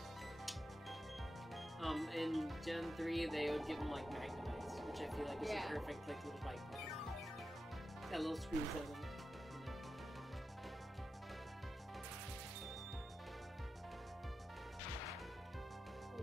Um, in Gen 3, they would give them like Magnemites, which I feel like is Yeah. a perfect like little bike Pokemon. Got little screws on them.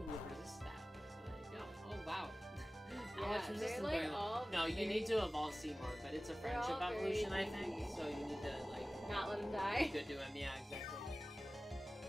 You you resist that. So there you go. Oh wow. How Yeah, much they're resistance like going all. No, you very- need to evolve Seymour, but it's a friendship evolution, I think. easy. So you need to like not let him be die. good to him. Yeah, exactly.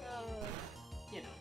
Oh. You know.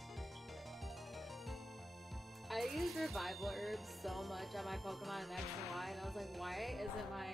I used revival herbs so much on my Pokemon X and Y, and I was like, why isn't my,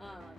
um,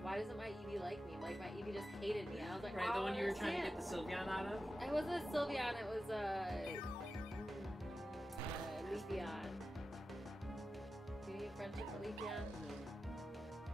why doesn't my Eevee like me? Like my Eevee just hated me. And I was like, Right, oh, the one you were trying to get the Sylveon out of? It wasn't a Sylveon, it was a uh, Leafeon. Do you need friendship for Leafeon?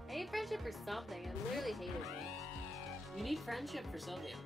I need friendship for something. It literally hated me. You need friendship for Sylveon.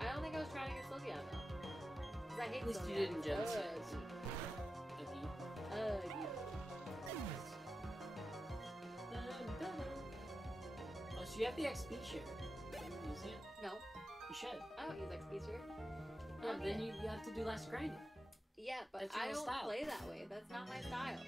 I don't think I was trying to get Sylveon though. Cause I hate At least you didn't Gen Ugh. 6. Of you. Ugh. Oh, so you have the XP share. Are you using it? No, You should. I don't use XP share. Um, then you, you have to do less grinding. Yeah, but That's your I don't style. play that way. That's not my style.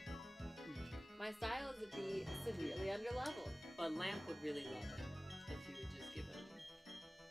Hmm. My style is to be severely underleveled. But Lamp would really love it if you would just give him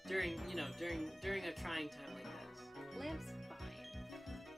during you know during during a trying time like this. Lamp's fine.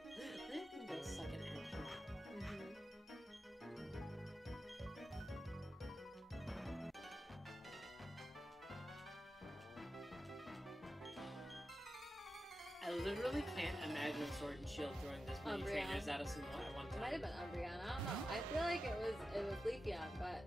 Lamp can go suck an I literally can't imagine Sword and Shield throwing this many Umbreon. trainers at us in one- one It might have been Umbreon. I don't know. I feel like it was it was Leafeon, but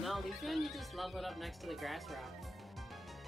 No, Leafeon, you just level it up next to the Grass Rock.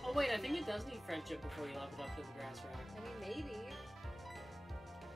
Oh wait, I think it does need friendship before you level it up to the Grass Rock. I mean maybe.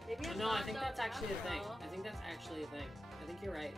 Maybe it's no, I think that's actually a thing. I think that's actually a thing. I think you're right.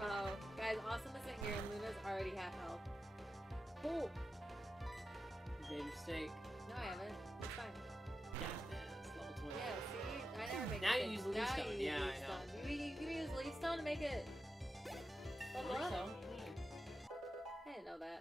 Oh, guys, Awesome isn't here, and Luna's already half health. Cool. You made a mistake. No, I haven't. It's fine. Got this. Level 20. Yeah, see? I never make Now you use the leaf stone. you Yeah, I know. stone. You, you can use leaf stone to make it I think so. I didn't know that.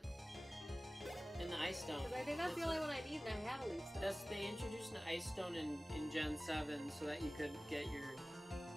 And the Ice Stone. Because I think that's the only a- one I need, and I have a leaf stone. That's they introduced an Ice Stone in, in Gen 7 so that you could get your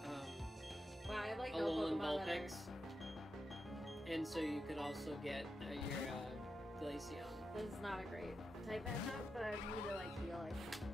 um, Wow, I like Alolan are... Vulpix. And so you could also get uh, your uh, Glaceon. This is not a great type matchup, but I need to like heal. I think.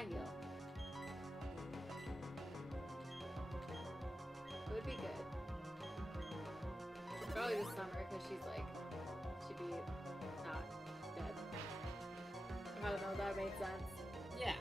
Should It would be good. Probably this summer because she's like, she'd be not dead. I don't know that made sense. Yeah.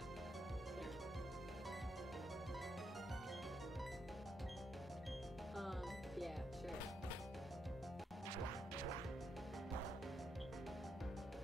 Um, yeah, sure.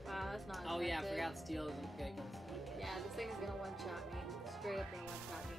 Wow, that's not. Oh yeah, I forgot Steel isn't good against Yeah, this thing is gonna one shot me. Straight up gonna one shot me.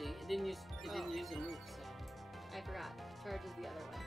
See, it didn't use it didn't Oh. use a move, so I forgot. Charge is the other one.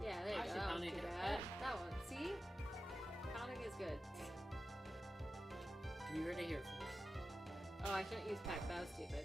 Yeah, there you go. That too bad. That one. See? Pounding is good. you heard it here first. Oh, I shouldn't use pack. That was stupid.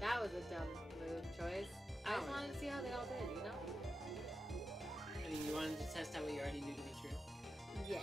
That was a dumb move choice. I just wanted to see how they all did, you know? I mean, you wanted to test out what you already knew to. Yeah.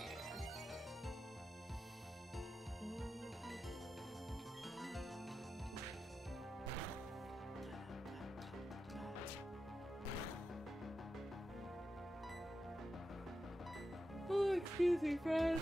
Oh, excuse me, friends.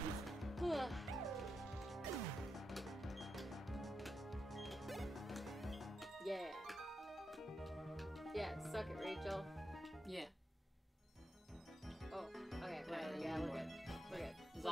Ugh.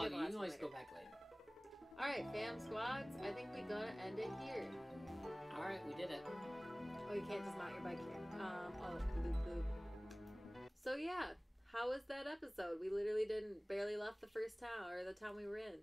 Good. It's We'll all do good. the You can always one go back later. Alright, fam squads, I think we're gonna end it here. Alright, we did it. Oh, you can't just mount your bike here. Um, oh, bloop, bloop. So yeah, how was that episode? We literally didn't, barely left the first town, or the town we were in.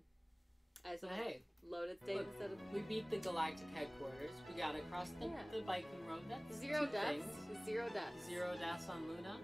I So hey, loaded state look, instead of we beat the galactic headquarters. We got across the, Yeah. the Viking road. That's zero deaths. things. Zero deaths. Zero deaths on Luna.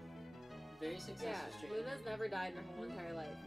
Very Yeah, successful streak. Luna's never died in her whole entire life.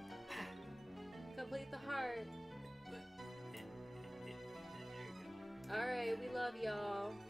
Complete the heart. Alright, we love y'all.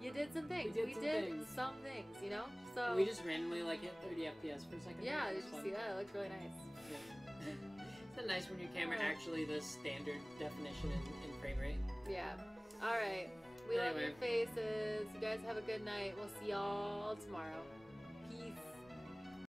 You did some things. did We some did things. some things, you know? So, we just randomly like hit 30 FPS for a second. yeah, did you fun. see that? It looks really nice. Yeah. Isn't it nice when your camera Oh. actually the standard definition in, in frame rate? Yeah. All right. We love your faces. You guys have a good night. We'll see y'all tomorrow.